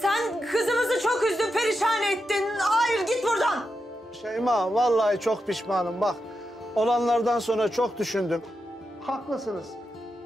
Sen kızımızı çok üzdün, perişan ettin. Hayır git buradan. Şeyma vallahi çok pişmanım bak. Olanlardan sonra çok düşündüm. Haklısınız.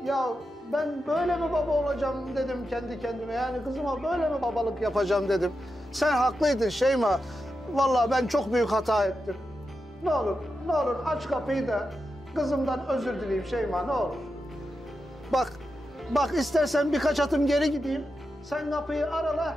Ya ben böyle mi baba olacağım dedim kendi kendime. Yani kızıma böyle mi babalık yapacağım dedim. Sen haklıydın Şeyma. Vallahi ben çok büyük hata ettim. Ne olur, ne olur aç kapıyı da kızımdan özür dileyim Şeyma ne olur. Bak, istersen birkaç atım geri gideyim. Sen kapıyı arala,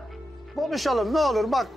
konuşalım ne olur bak.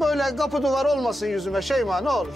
Böyle kapı duvar olmasın yüzüme Şeyma ne olur.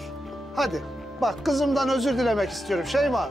Hadi bak kızımdan özür dilemek istiyorum Şeyma.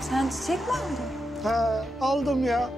Sen çiçek mi aldın? He, aldım ya.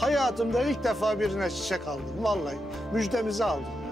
Hayatımda ilk defa birine çiçek aldım vallahi. Müjdemizi aldım ya.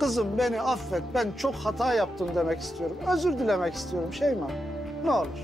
Kızım beni affet, ben çok hata yaptım demek istiyorum. Özür dilemek istiyorum Şeyma. Ne olur.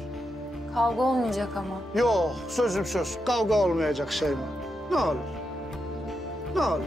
Kavga olmayacak ama. Yok, sözüm söz. Kavga olmayacak Şeyma. Ne olur. Ne olur.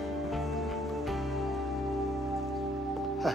Heh.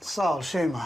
Sağ ol Şeyma.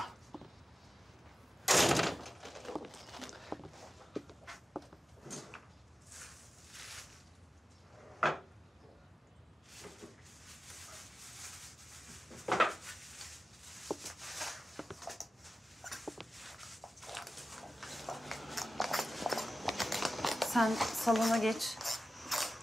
Salona geç.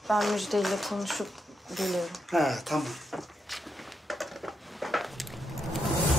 Ben Müjde'yle konuşup geliyorum. He, tamam.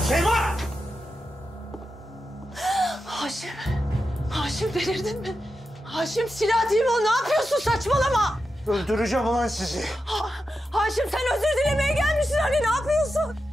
Şeyma! Haşim, Haşim delirdin mi? Haşim silah değil mi o? Ne yapıyorsun? Saçmalama! Öldüreceğim ulan sizi.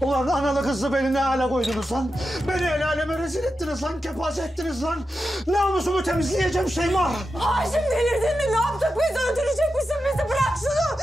Ulan analı kızlı beni ne hale koydunuz lan? Beni el aleme rezil ettiniz lan, kepaze ettiniz lan. Namusumu temizleyeceğim Şeyma. Haşim delirdin mi? Ne yaptık biz? Öldürecek misin bizi? Bırak şunu!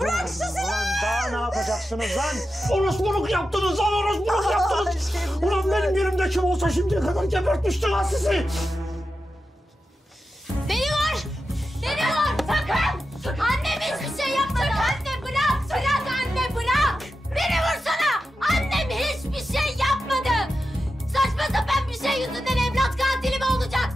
Bırak şu silahı! Ulan daha ne yapacaksınız lan? Orospuluk yaptınız lan, orospuluk yaptınız. Ulan benim yerimde kim olsa şimdiye kadar gebertmişti lan sizi.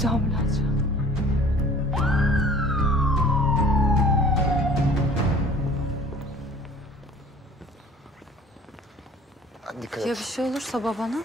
İşte ambulans. Dikkat Ya bir şey olursa babana?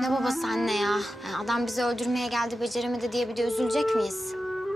Ne babası anne ya? Adam bizi öldürmeye geldi beceremedi diye bir de üzülecek miyiz?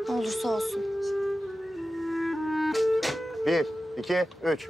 Ne olursa olsun. Bir, iki, üç.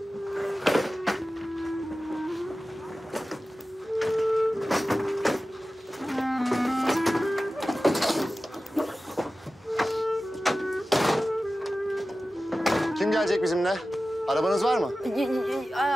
Arabanız var mı?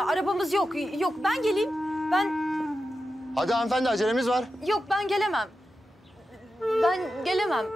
Arabamız yok. Yok ben geleyim. Ben Hadi hanımefendi acelemiz var. yok ben gelemem. Ben gelemem.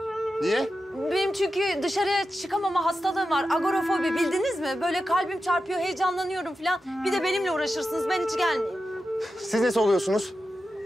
Niye? Benim çünkü dışarıya çıkamama hastalığım var. Agorafobi bildiniz mi? Böyle kalbim çarpıyor, heyecanlanıyorum falan. Bir de benimle uğraşırsınız. Ben hiç gelmeyeyim. Siz nesi oluyorsunuz?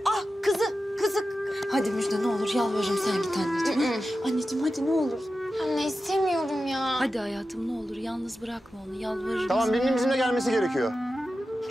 Ah kızı, kızı. Hadi Müjde ne olur yalvarırım sen git anneciğim. anneciğim hadi ne olur. Anne istemiyorum ya. Hadi hayatım ne olur yalnız bırakma onu yalvarırım. Tamam birinin bizimle gelmesi gerekiyor.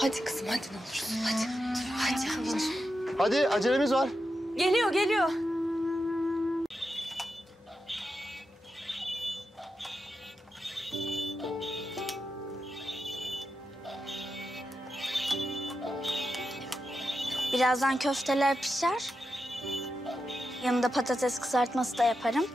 Hadi kızım hadi ne olursun hadi. Hadi anneciğim. Hadi acelemiz var. Geliyor, geliyor. Birazdan köfteler pişer. Yanında patates kızartması da yaparım.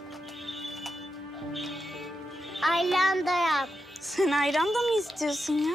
Ayran da yap. Sen ayran da mı istiyorsun ya?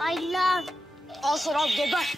Ayran. Al sana al geber.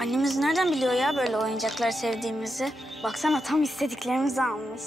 Annemiz nereden biliyor ya böyle oyuncaklar sevdiğimizi? Baksana tam istediklerimizi almış.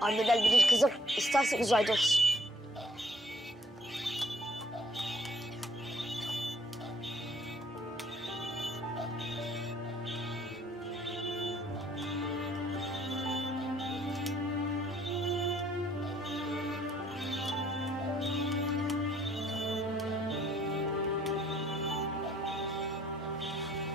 Anneler bilir kızım. İsterse uzayda olsun.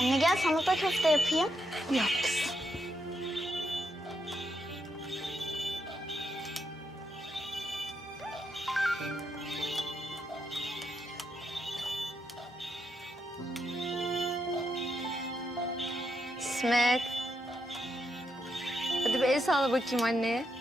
Anne gel sana da köfte yapayım. Yap kızım. İsmet. Hadi bir el sağla bakayım anneye.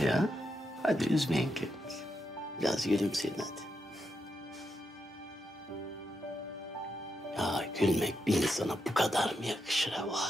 Ya. Hadi üzmeyin kendinizi. Biraz gülümseyin hadi. Ya gülmek bir insana bu kadar mı yakışır ama?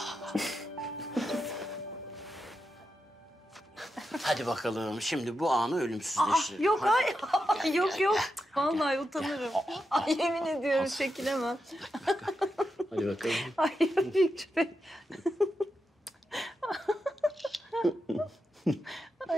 hadi bakalım şimdi bu anı ölümsüzleştirelim. Yok Hadi. ay yok yok. Vallahi utanırım. Ay yemin ediyorum çekilemem. Hadi bakalım. Ay Fikri Bey.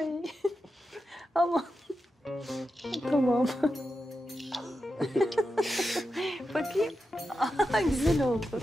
Ay. Ama tamam. Bakayım. Aa, güzel oldu.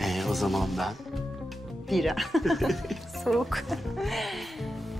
Ee, o zaman ben Bira. Soğuk.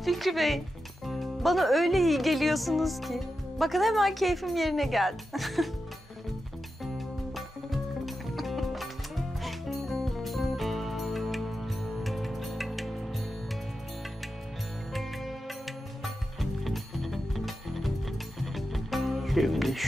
Fikri Bey, bana öyle iyi geliyorsunuz ki. Bakın hemen keyfim yerine geldi.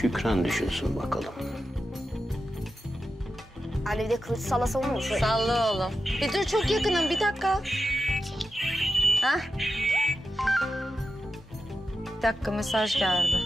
Şükran düşünsün bakalım. Anne bir de kılıç sallasa olur mu? Salla oğlum. Bir dur çok yakınım bir dakika. Hah. Bir dakika mesaj geldi.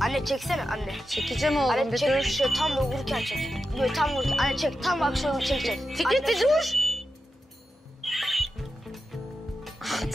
Anne çeksene anne. Çekeceğim oğlum Anne bir çek dur. şöyle tam vururken çek. Böyle tam vururken. Anne çek tam bak şöyle çek çek. Fikret bir dur.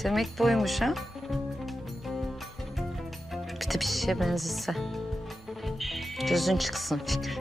Demek buymuş ha. Bir de bir şeye benzese. Gözün çıksın Fikri.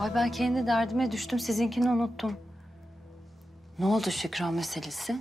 Ay ben kendi derdime düştüm sizinkini unuttum. Ne oldu Şükran meselesi?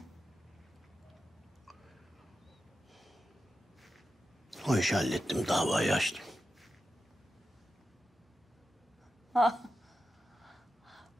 O işi hallettim, davayı açtım. Ah.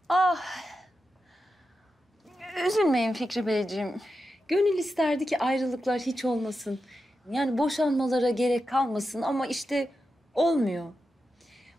Ah. Üzülmeyin Fikri Beyciğim. Gönül isterdi ki ayrılıklar hiç olmasın. Yani boşanmalara gerek kalmasın ama işte olmuyor.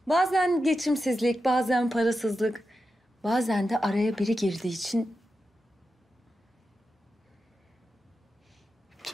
Bazen geçimsizlik, bazen parasızlık, bazen de araya biri girdiği için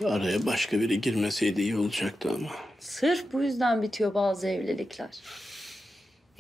Araya başka biri girmeseydi iyi olacaktı ama. sırf bu yüzden bitiyor bazı evlilikler.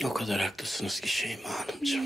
O kadar haklısınız ki Şeyma Hanımcığım.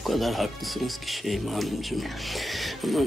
O kadar haklısınız ki Şeyma Hanımcığım. Ama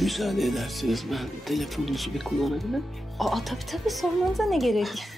müsaade ederseniz ben telefonunuzu bir kullanabilir miyim? Aa tabii tabii sormanıza ne gerek?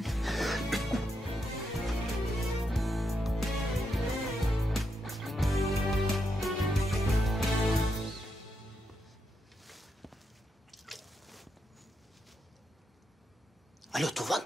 Alo Tufan.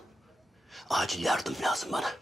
Acil yardım lazım bana.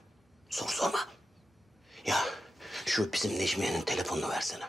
Sor sorma. Ya şu bizim Necmiye'nin telefonunu versene.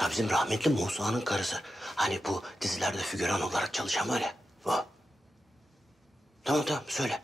Ya bizim rahmetli Musa'nın karısı. Hani bu dizilerde figüran olarak çalışan ya. O. Tamam tamam söyle.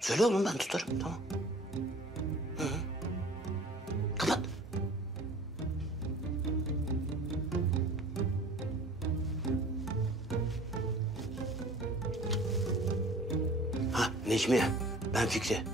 Söyle oğlum ben tutarım tamam. Hı hı. Kapat. Ha Necmiye, ben Fikri.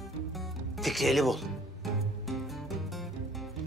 Fikri Elibol.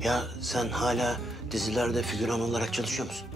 Ya sen hala dizilerde figüran olarak çalışıyor musun?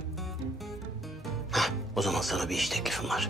Hah, o zaman sana bir iş teklifim var.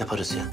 Ne parası ya?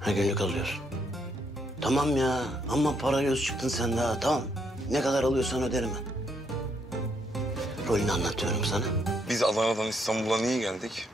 Ha günlük alıyorsun. Tamam ya, ama para göz çıktın sen daha, tamam. Ne kadar alıyorsan öderim ben. Rolünü anlatıyorum sana. Biz Adana'dan İstanbul'a niye geldik?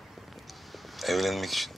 Evlenmek için.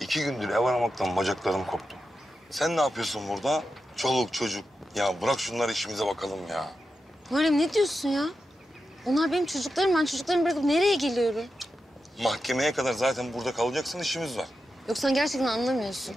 İki gündür ev aramaktan bacaklarım koptu. Sen ne yapıyorsun burada? Çoluk çocuk. Ya bırak şunları işimize bakalım ya. Muharrem ne diyorsun ya? Onlar benim çocuklarım. Ben çocuklarımı bırakıp nereye geliyorum? Mahkemeye kadar zaten burada kalacaksın işimiz var. Yok sen gerçekten anlamıyorsun.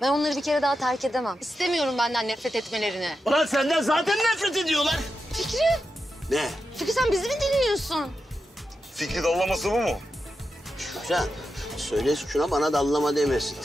Ben onları bir kere daha terk edemem. İstemiyorum benden nefret etmelerini. Ulan senden zaten nefret ediyorlar. Fikri, Ne? Fikri sen bizi mi dinliyorsun? Fikri dallaması bu mu? Sen söyle şuna bana dallama demesin.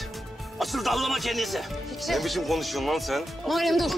Asıl dallama kendisi. Ne biçim konuşuyorsun lan sen? Muharrem dur.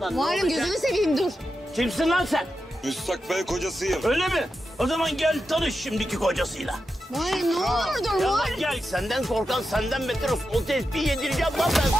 lan, ne Muharrem gözünü seveyim dur. Kimsin lan sen? Müstakbel kocasıyım. Öyle mi? O zaman gel tanış şimdiki kocasıyla. Muharrem ne olur dur Muharrem. gel senden korkan senden beter olsun. O tespihi yedireceğim lan ben.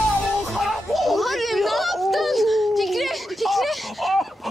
Muharrem ne yaptın? Fikri, Fikri.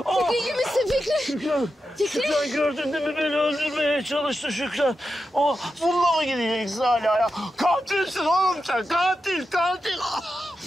Fikri iyi misin Fikri? Şükran. Fikri. Şükran gördün değil mi? Beni öldürmeye çalıştı Şükran. O bununla mı gideceksin hala ya? Katilsin oğlum sen. Katil, katil.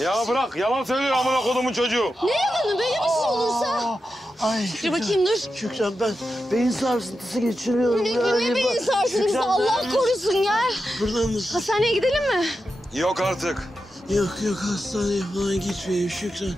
Ya bırak yalan söylüyor amına kodumun çocuğu. Ne yalanı böyle bir şey olursa? Ay Fikri bakayım dur. Şükran ben beyin sarsıntısı geçiriyorum. Ne, galiba. ne beyin sarsıntısı Şükran, Allah korusun gel. Burada mısın? Hastaneye gidelim mi? Yok artık. Yok yok hastaneye falan gitmeyeyim Şükran.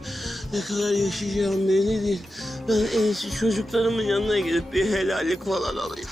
Ne kadar yaşayacağım belli değil. Ben en iyisi çocuklarımın yanına gidip bir helallik falan alayım.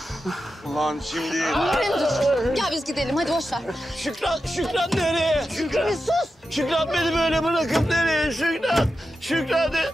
Ulan şimdi... Muharrem dur. Gel biz gidelim hadi boş ver. Şükran, Şükran nereye? Şükran. sus. Şükran beni böyle bırakıp nereye? Şükran. Şükran ne?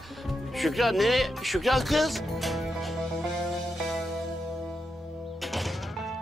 Şükran nereye? Şükran kız.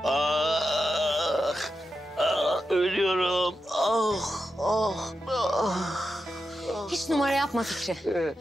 Ah, ölüyorum. Ah, ah, ah. Hiç numara yapma Fikri.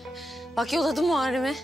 Bak yolladım Muharrem'i.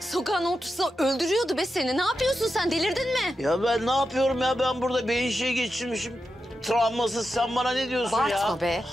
Sokağın ortasında öldürüyordu be seni. Ne yapıyorsun sen delirdin mi? Ya ben ne yapıyorum ya? Ben burada beyin şey geçirmişim. Travmasız sen bana ne diyorsun ya? Abartma be.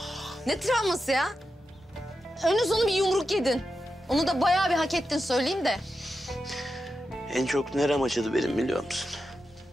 Ne travması ya? Önü sonu bir yumruk yedin. Onu da bayağı bir hak ettin söyleyeyim de. En çok nerem acıdı benim biliyor musun?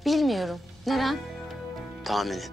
Bilmiyorum. Neren? Tahmin et.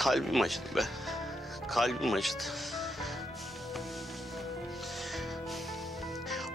Kalbim acıdı be. Kalbim acıdı.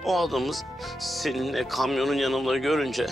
O adamı seninle kamyonun yanında görünce...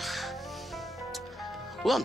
Ulan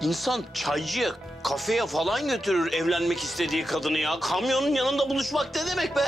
insan çaycıya, kafeye falan götürür evlenmek istediği kadını ya. Kamyonun yanında buluşmak ne demek be?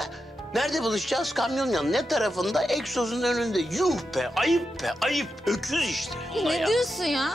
Nerede buluşacağız? Kamyonun yanı ne tarafında? Egzozun önünde. Yuh be, ayıp be, ayıp. Öküz işte. Ne ya. diyorsun ya?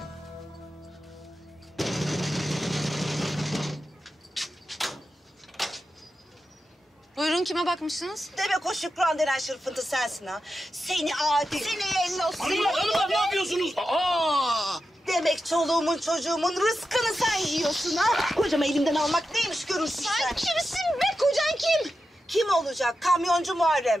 Kime bakmışsınız? Demek o Şükran denen şırfıntı sensin ha. Seni adi. Seni elin olsun. Hanımlar, hanımlar ne yapıyorsunuz? Aa! Demek çoluğumun çocuğumun rızkını sen yiyorsun ha. Kocamı elimden almak neymiş görürsün sen. Sen kimsin be? Kocan kim? Kim olacak? Kamyoncu Muharrem.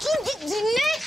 Dur bir dinle.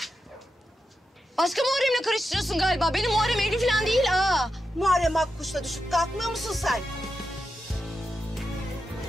Başka Muharrem'le karıştırıyorsun galiba. Benim Muharrem evli falan değil ha. Muharrem Akkuş'la düşüp kalkmıyor musun sen?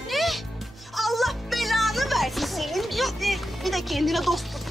Ne? Allah belanı gelsin senin. Bir de, bir de kendine dost tut.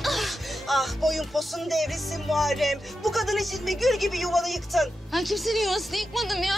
Ah boyun posun devrilsin Muharrem. Bu kadın için mi gül gibi yuvanı yıktın? Ben kimsenin yuvasını yıkmadım ya.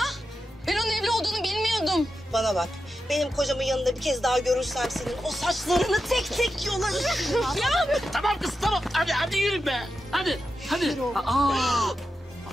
Ben onun evli olduğunu bilmiyordum. Bana bak. Benim kocamın yanında bir kez daha görürsem senin o saçlarını tek tek yolarım. ya Tamam kız tamam. Hadi hadi yürü be. Hadi hadi. Aa.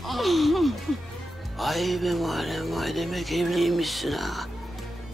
Aa. Ay be Muharrem ay demek evliymişsin ha.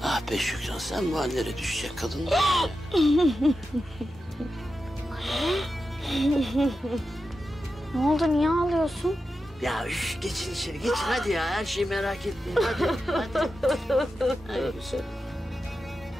Ah be Şükran sen bu hallere düşecek kadın. Ne oldu niye ağlıyorsun? ya üf, geçin içeri geçin hadi ya her şeyi merak etmeyin hadi hadi. Ay güzel.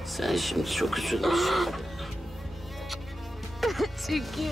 Sen şimdi çok üzülmüşsün. Çünkü...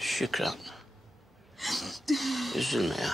Şükran. Üzülme ya.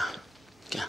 Gel.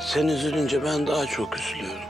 Sen üzülünce ben daha çok üzülüyorum.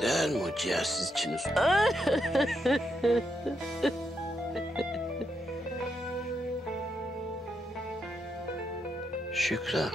Değer mi o ciğersiz için üzülmek? Şükran.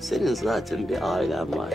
Senin zaten bir ailen var.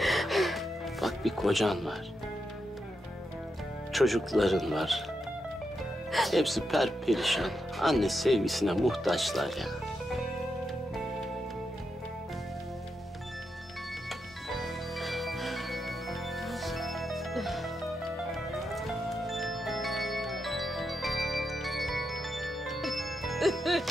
Bak bir kocan var. Çocukların var. Hepsi perperişan. Anne sevgisine muhtaçlar ya.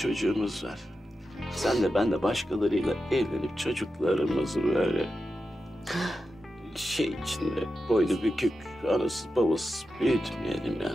Çocuğumuz var. Sen de ben de başkalarıyla evlenip çocuklarımızı böyle şey içinde boynu bükük, anasız babasız büyütmeyelim ya.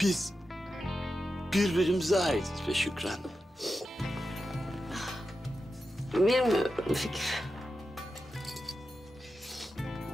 Biz birbirimize aitiz be Şükran. Bilmiyorum Fikri.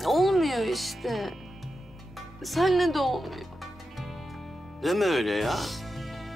Olmuyor işte. Senle de olmuyor. Deme öyle ya.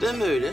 Deme öyle.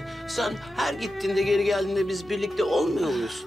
Her gittiğinde geri geldiğinde biz birlikte olmuyor muyuz?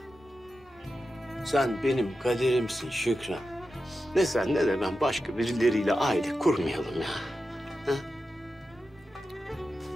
Sen benim kaderimsin Şükran. Ne sen ne de ben başka birileriyle aile kurmayalım ya.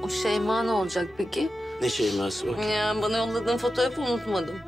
O Şeyma ne olacak peki? Ne şeyması o? Ya bana yolladığın fotoğrafı unutmadım.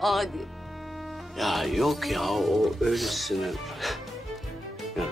Adi. Ya yok ya o öylesine. ya.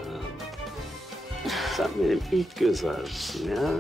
Sen benim ilk göz ağrımsın ya.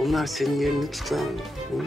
Onlar senin yerini tutar mı? Hı?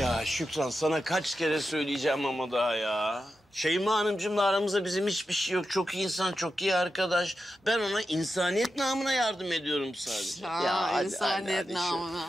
ya Şükran sana kaç kere söyleyeceğim ama daha ya. Şeyma Hanımcığımla aramızda bizim hiçbir şey yok. Çok iyi insan, çok iyi arkadaş. Ben ona insaniyet namına yardım ediyorum sadece. Aa, hadi, insaniyet hadi, hadi namına.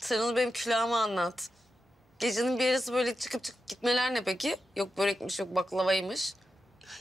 Sen onu benim külahıma anlat. Gecenin bir yarısı böyle çıkıp çıkıp gitmeler ne peki? Yok börekmiş, yok baklavaymış.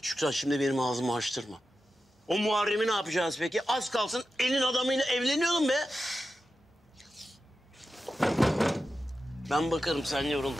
Şükran şimdi benim ağzımı açtırma. O Muharrem'i ne yapacağız peki? Az kalsın elin adamıyla evleniyordum be. Ben bakarım sen yorulma.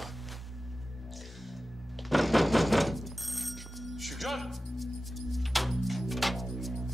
Şükran.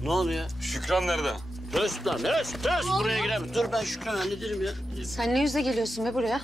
Ne oluyor? Şükran nerede? Töz lan, töz, töz. Buraya giremem. Dur ben Şükran hallederim ya. Sen ne yüzle geliyorsun be buraya?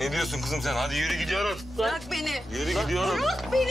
Ne diyorsun kızım sen? Hadi yürü gidiyoruz. Bırak beni. Yürü gidiyorum. Bırak beni.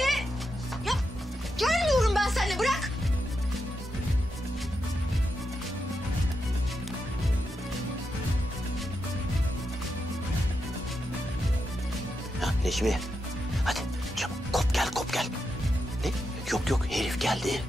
Ya gelmiyorum ben seninle bırak. Necmi, hadi çabuk kop gel, kop gel. Ne? Yok yok herif geldi.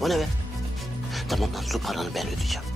O ne be? Tamam lan su paranı ben ödeyeceğim.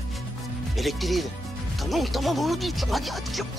Elektriği de. Tamam tamam onu diyeceğim. Hadi hadi çabuk.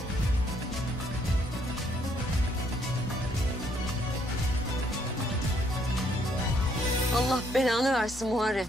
Allah belanı versin Muharrem.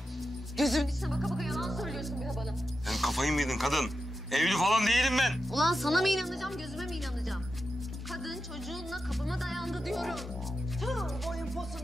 Gözümün içine baka baka yalan söylüyorsun bir de bana. Sen kafayı mı yedin kadın? Evli falan değilim ben. Ulan sana mı inanacağım,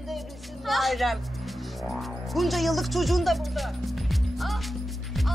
posun devrilsin Muharrem. Bunca yıllık çocuğun da burada. Ah,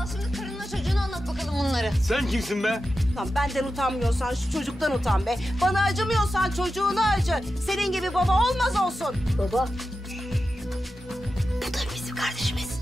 Al şimdi karınla çocuğuna anlat bakalım bunları. Sen kimsin be? Lan benden utanmıyorsan şu çocuktan utan be. Bana acımıyorsan çocuğuna acı. Senin gibi baba olmaz olsun. Baba. Bu da bizim kardeşimiz.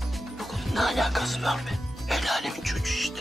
Ne alakası var be? El alemin çocuğu işte.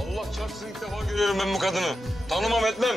Allah çarpsın ilk defa görüyorum ben bu kadını. Tanımam etmem.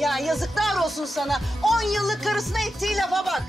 Ya yazıklar olsun sana. 10 yıllık karısına ettiği lafa bak.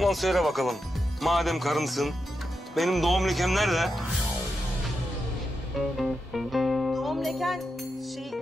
Ulan söyle bakalım. Madem karımsın, benim doğum lekem nerede? Doğum leken şey...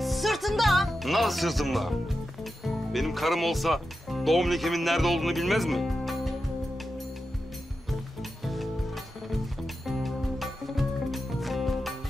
Sırtında. Nasıl sırtımda? Benim karım olsa doğum lekemin nerede olduğunu bilmez mi?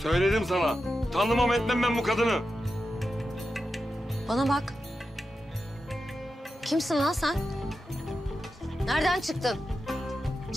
Söyledim sana. Tanımam etmem ben bu kadını. Bana bak. Kimsin lan sen? Nereden çıktın?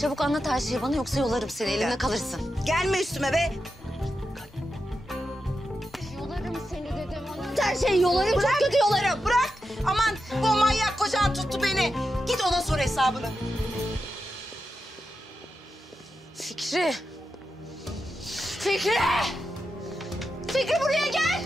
Çabuk anlat her şeyi bana yoksa yolarım seni elimde kalırsın. Gelme üstüme be. Yolarım seni dedim. Anlat her şeyi yolarım çok kötü yolarım. Bırak. Aman bu manyak kocan tuttu beni. Git ona sor hesabını. Fikri. Fikri! Fikri buraya gel.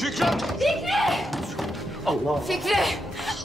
Şükran! Fikri! Allah! Fikri!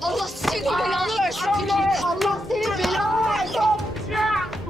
Allah senin belanı versin Fikri. Allah senin belanı versin.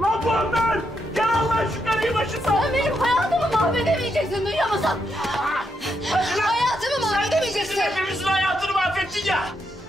Lan bu onlar! Gel Allah şu karıyı başımdan! Sen benim hayatımı mahvedemeyeceksin duyuyor musun? Hayatımı mahvedemeyeceksin. Sen hepimizin hayatını mahvettin ya!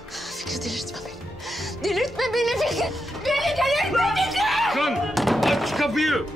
Fikri delirtme beni. Delirtme beni Fikri. Beni delirtme Fikri. Şükran! Aç kapıyı!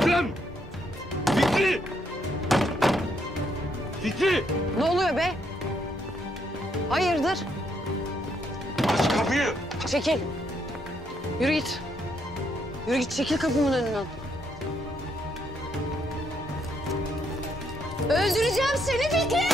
Şükran! Fikri! Fikri! Ne oluyor be? Hayırdır? Aç kapıyı! Çekil. Yürü git. Yürü git çekil kapımın önünden. Öldüreceğim seni Fikri.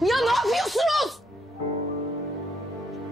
Ya ne yapıyorsunuz?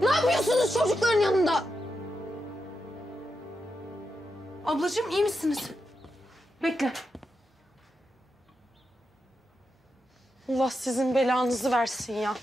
Ne yapıyorsunuz çocukların yanında? Ablacığım iyi misiniz? Bekle. Allah sizin belanızı versin ya.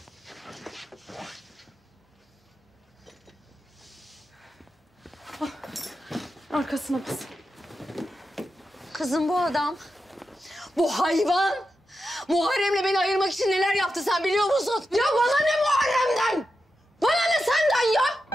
Ah, Arkasına bas. Kızım bu adam, bu hayvan Muharrem'le beni ayırmak için neler yaptı sen biliyor musun? Ya bana ne Muharrem'den? Bana ne senden ya?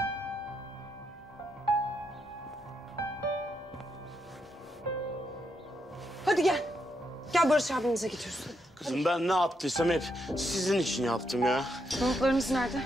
Hadi gel. Gel Barış abimize gidiyoruz. Kızım ben ne yaptıysam hep sizin için yaptım ya. Nohutlarınız nerede?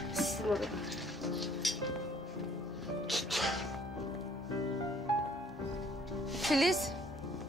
Filiz,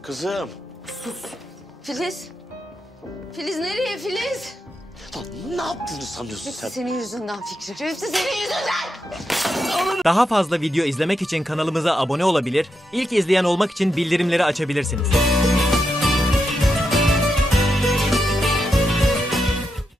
Kızım. Filiz. Filiz nereye Filiz? Ne yaptığını sanıyorsun Hepsi sen? senin yüzünden Fikri. Hepsi senin yüzünden. Daha fazla video izlemek için kanalımıza abone olabilir, ilk izleyen olmak için bildirimleri açabilirsiniz.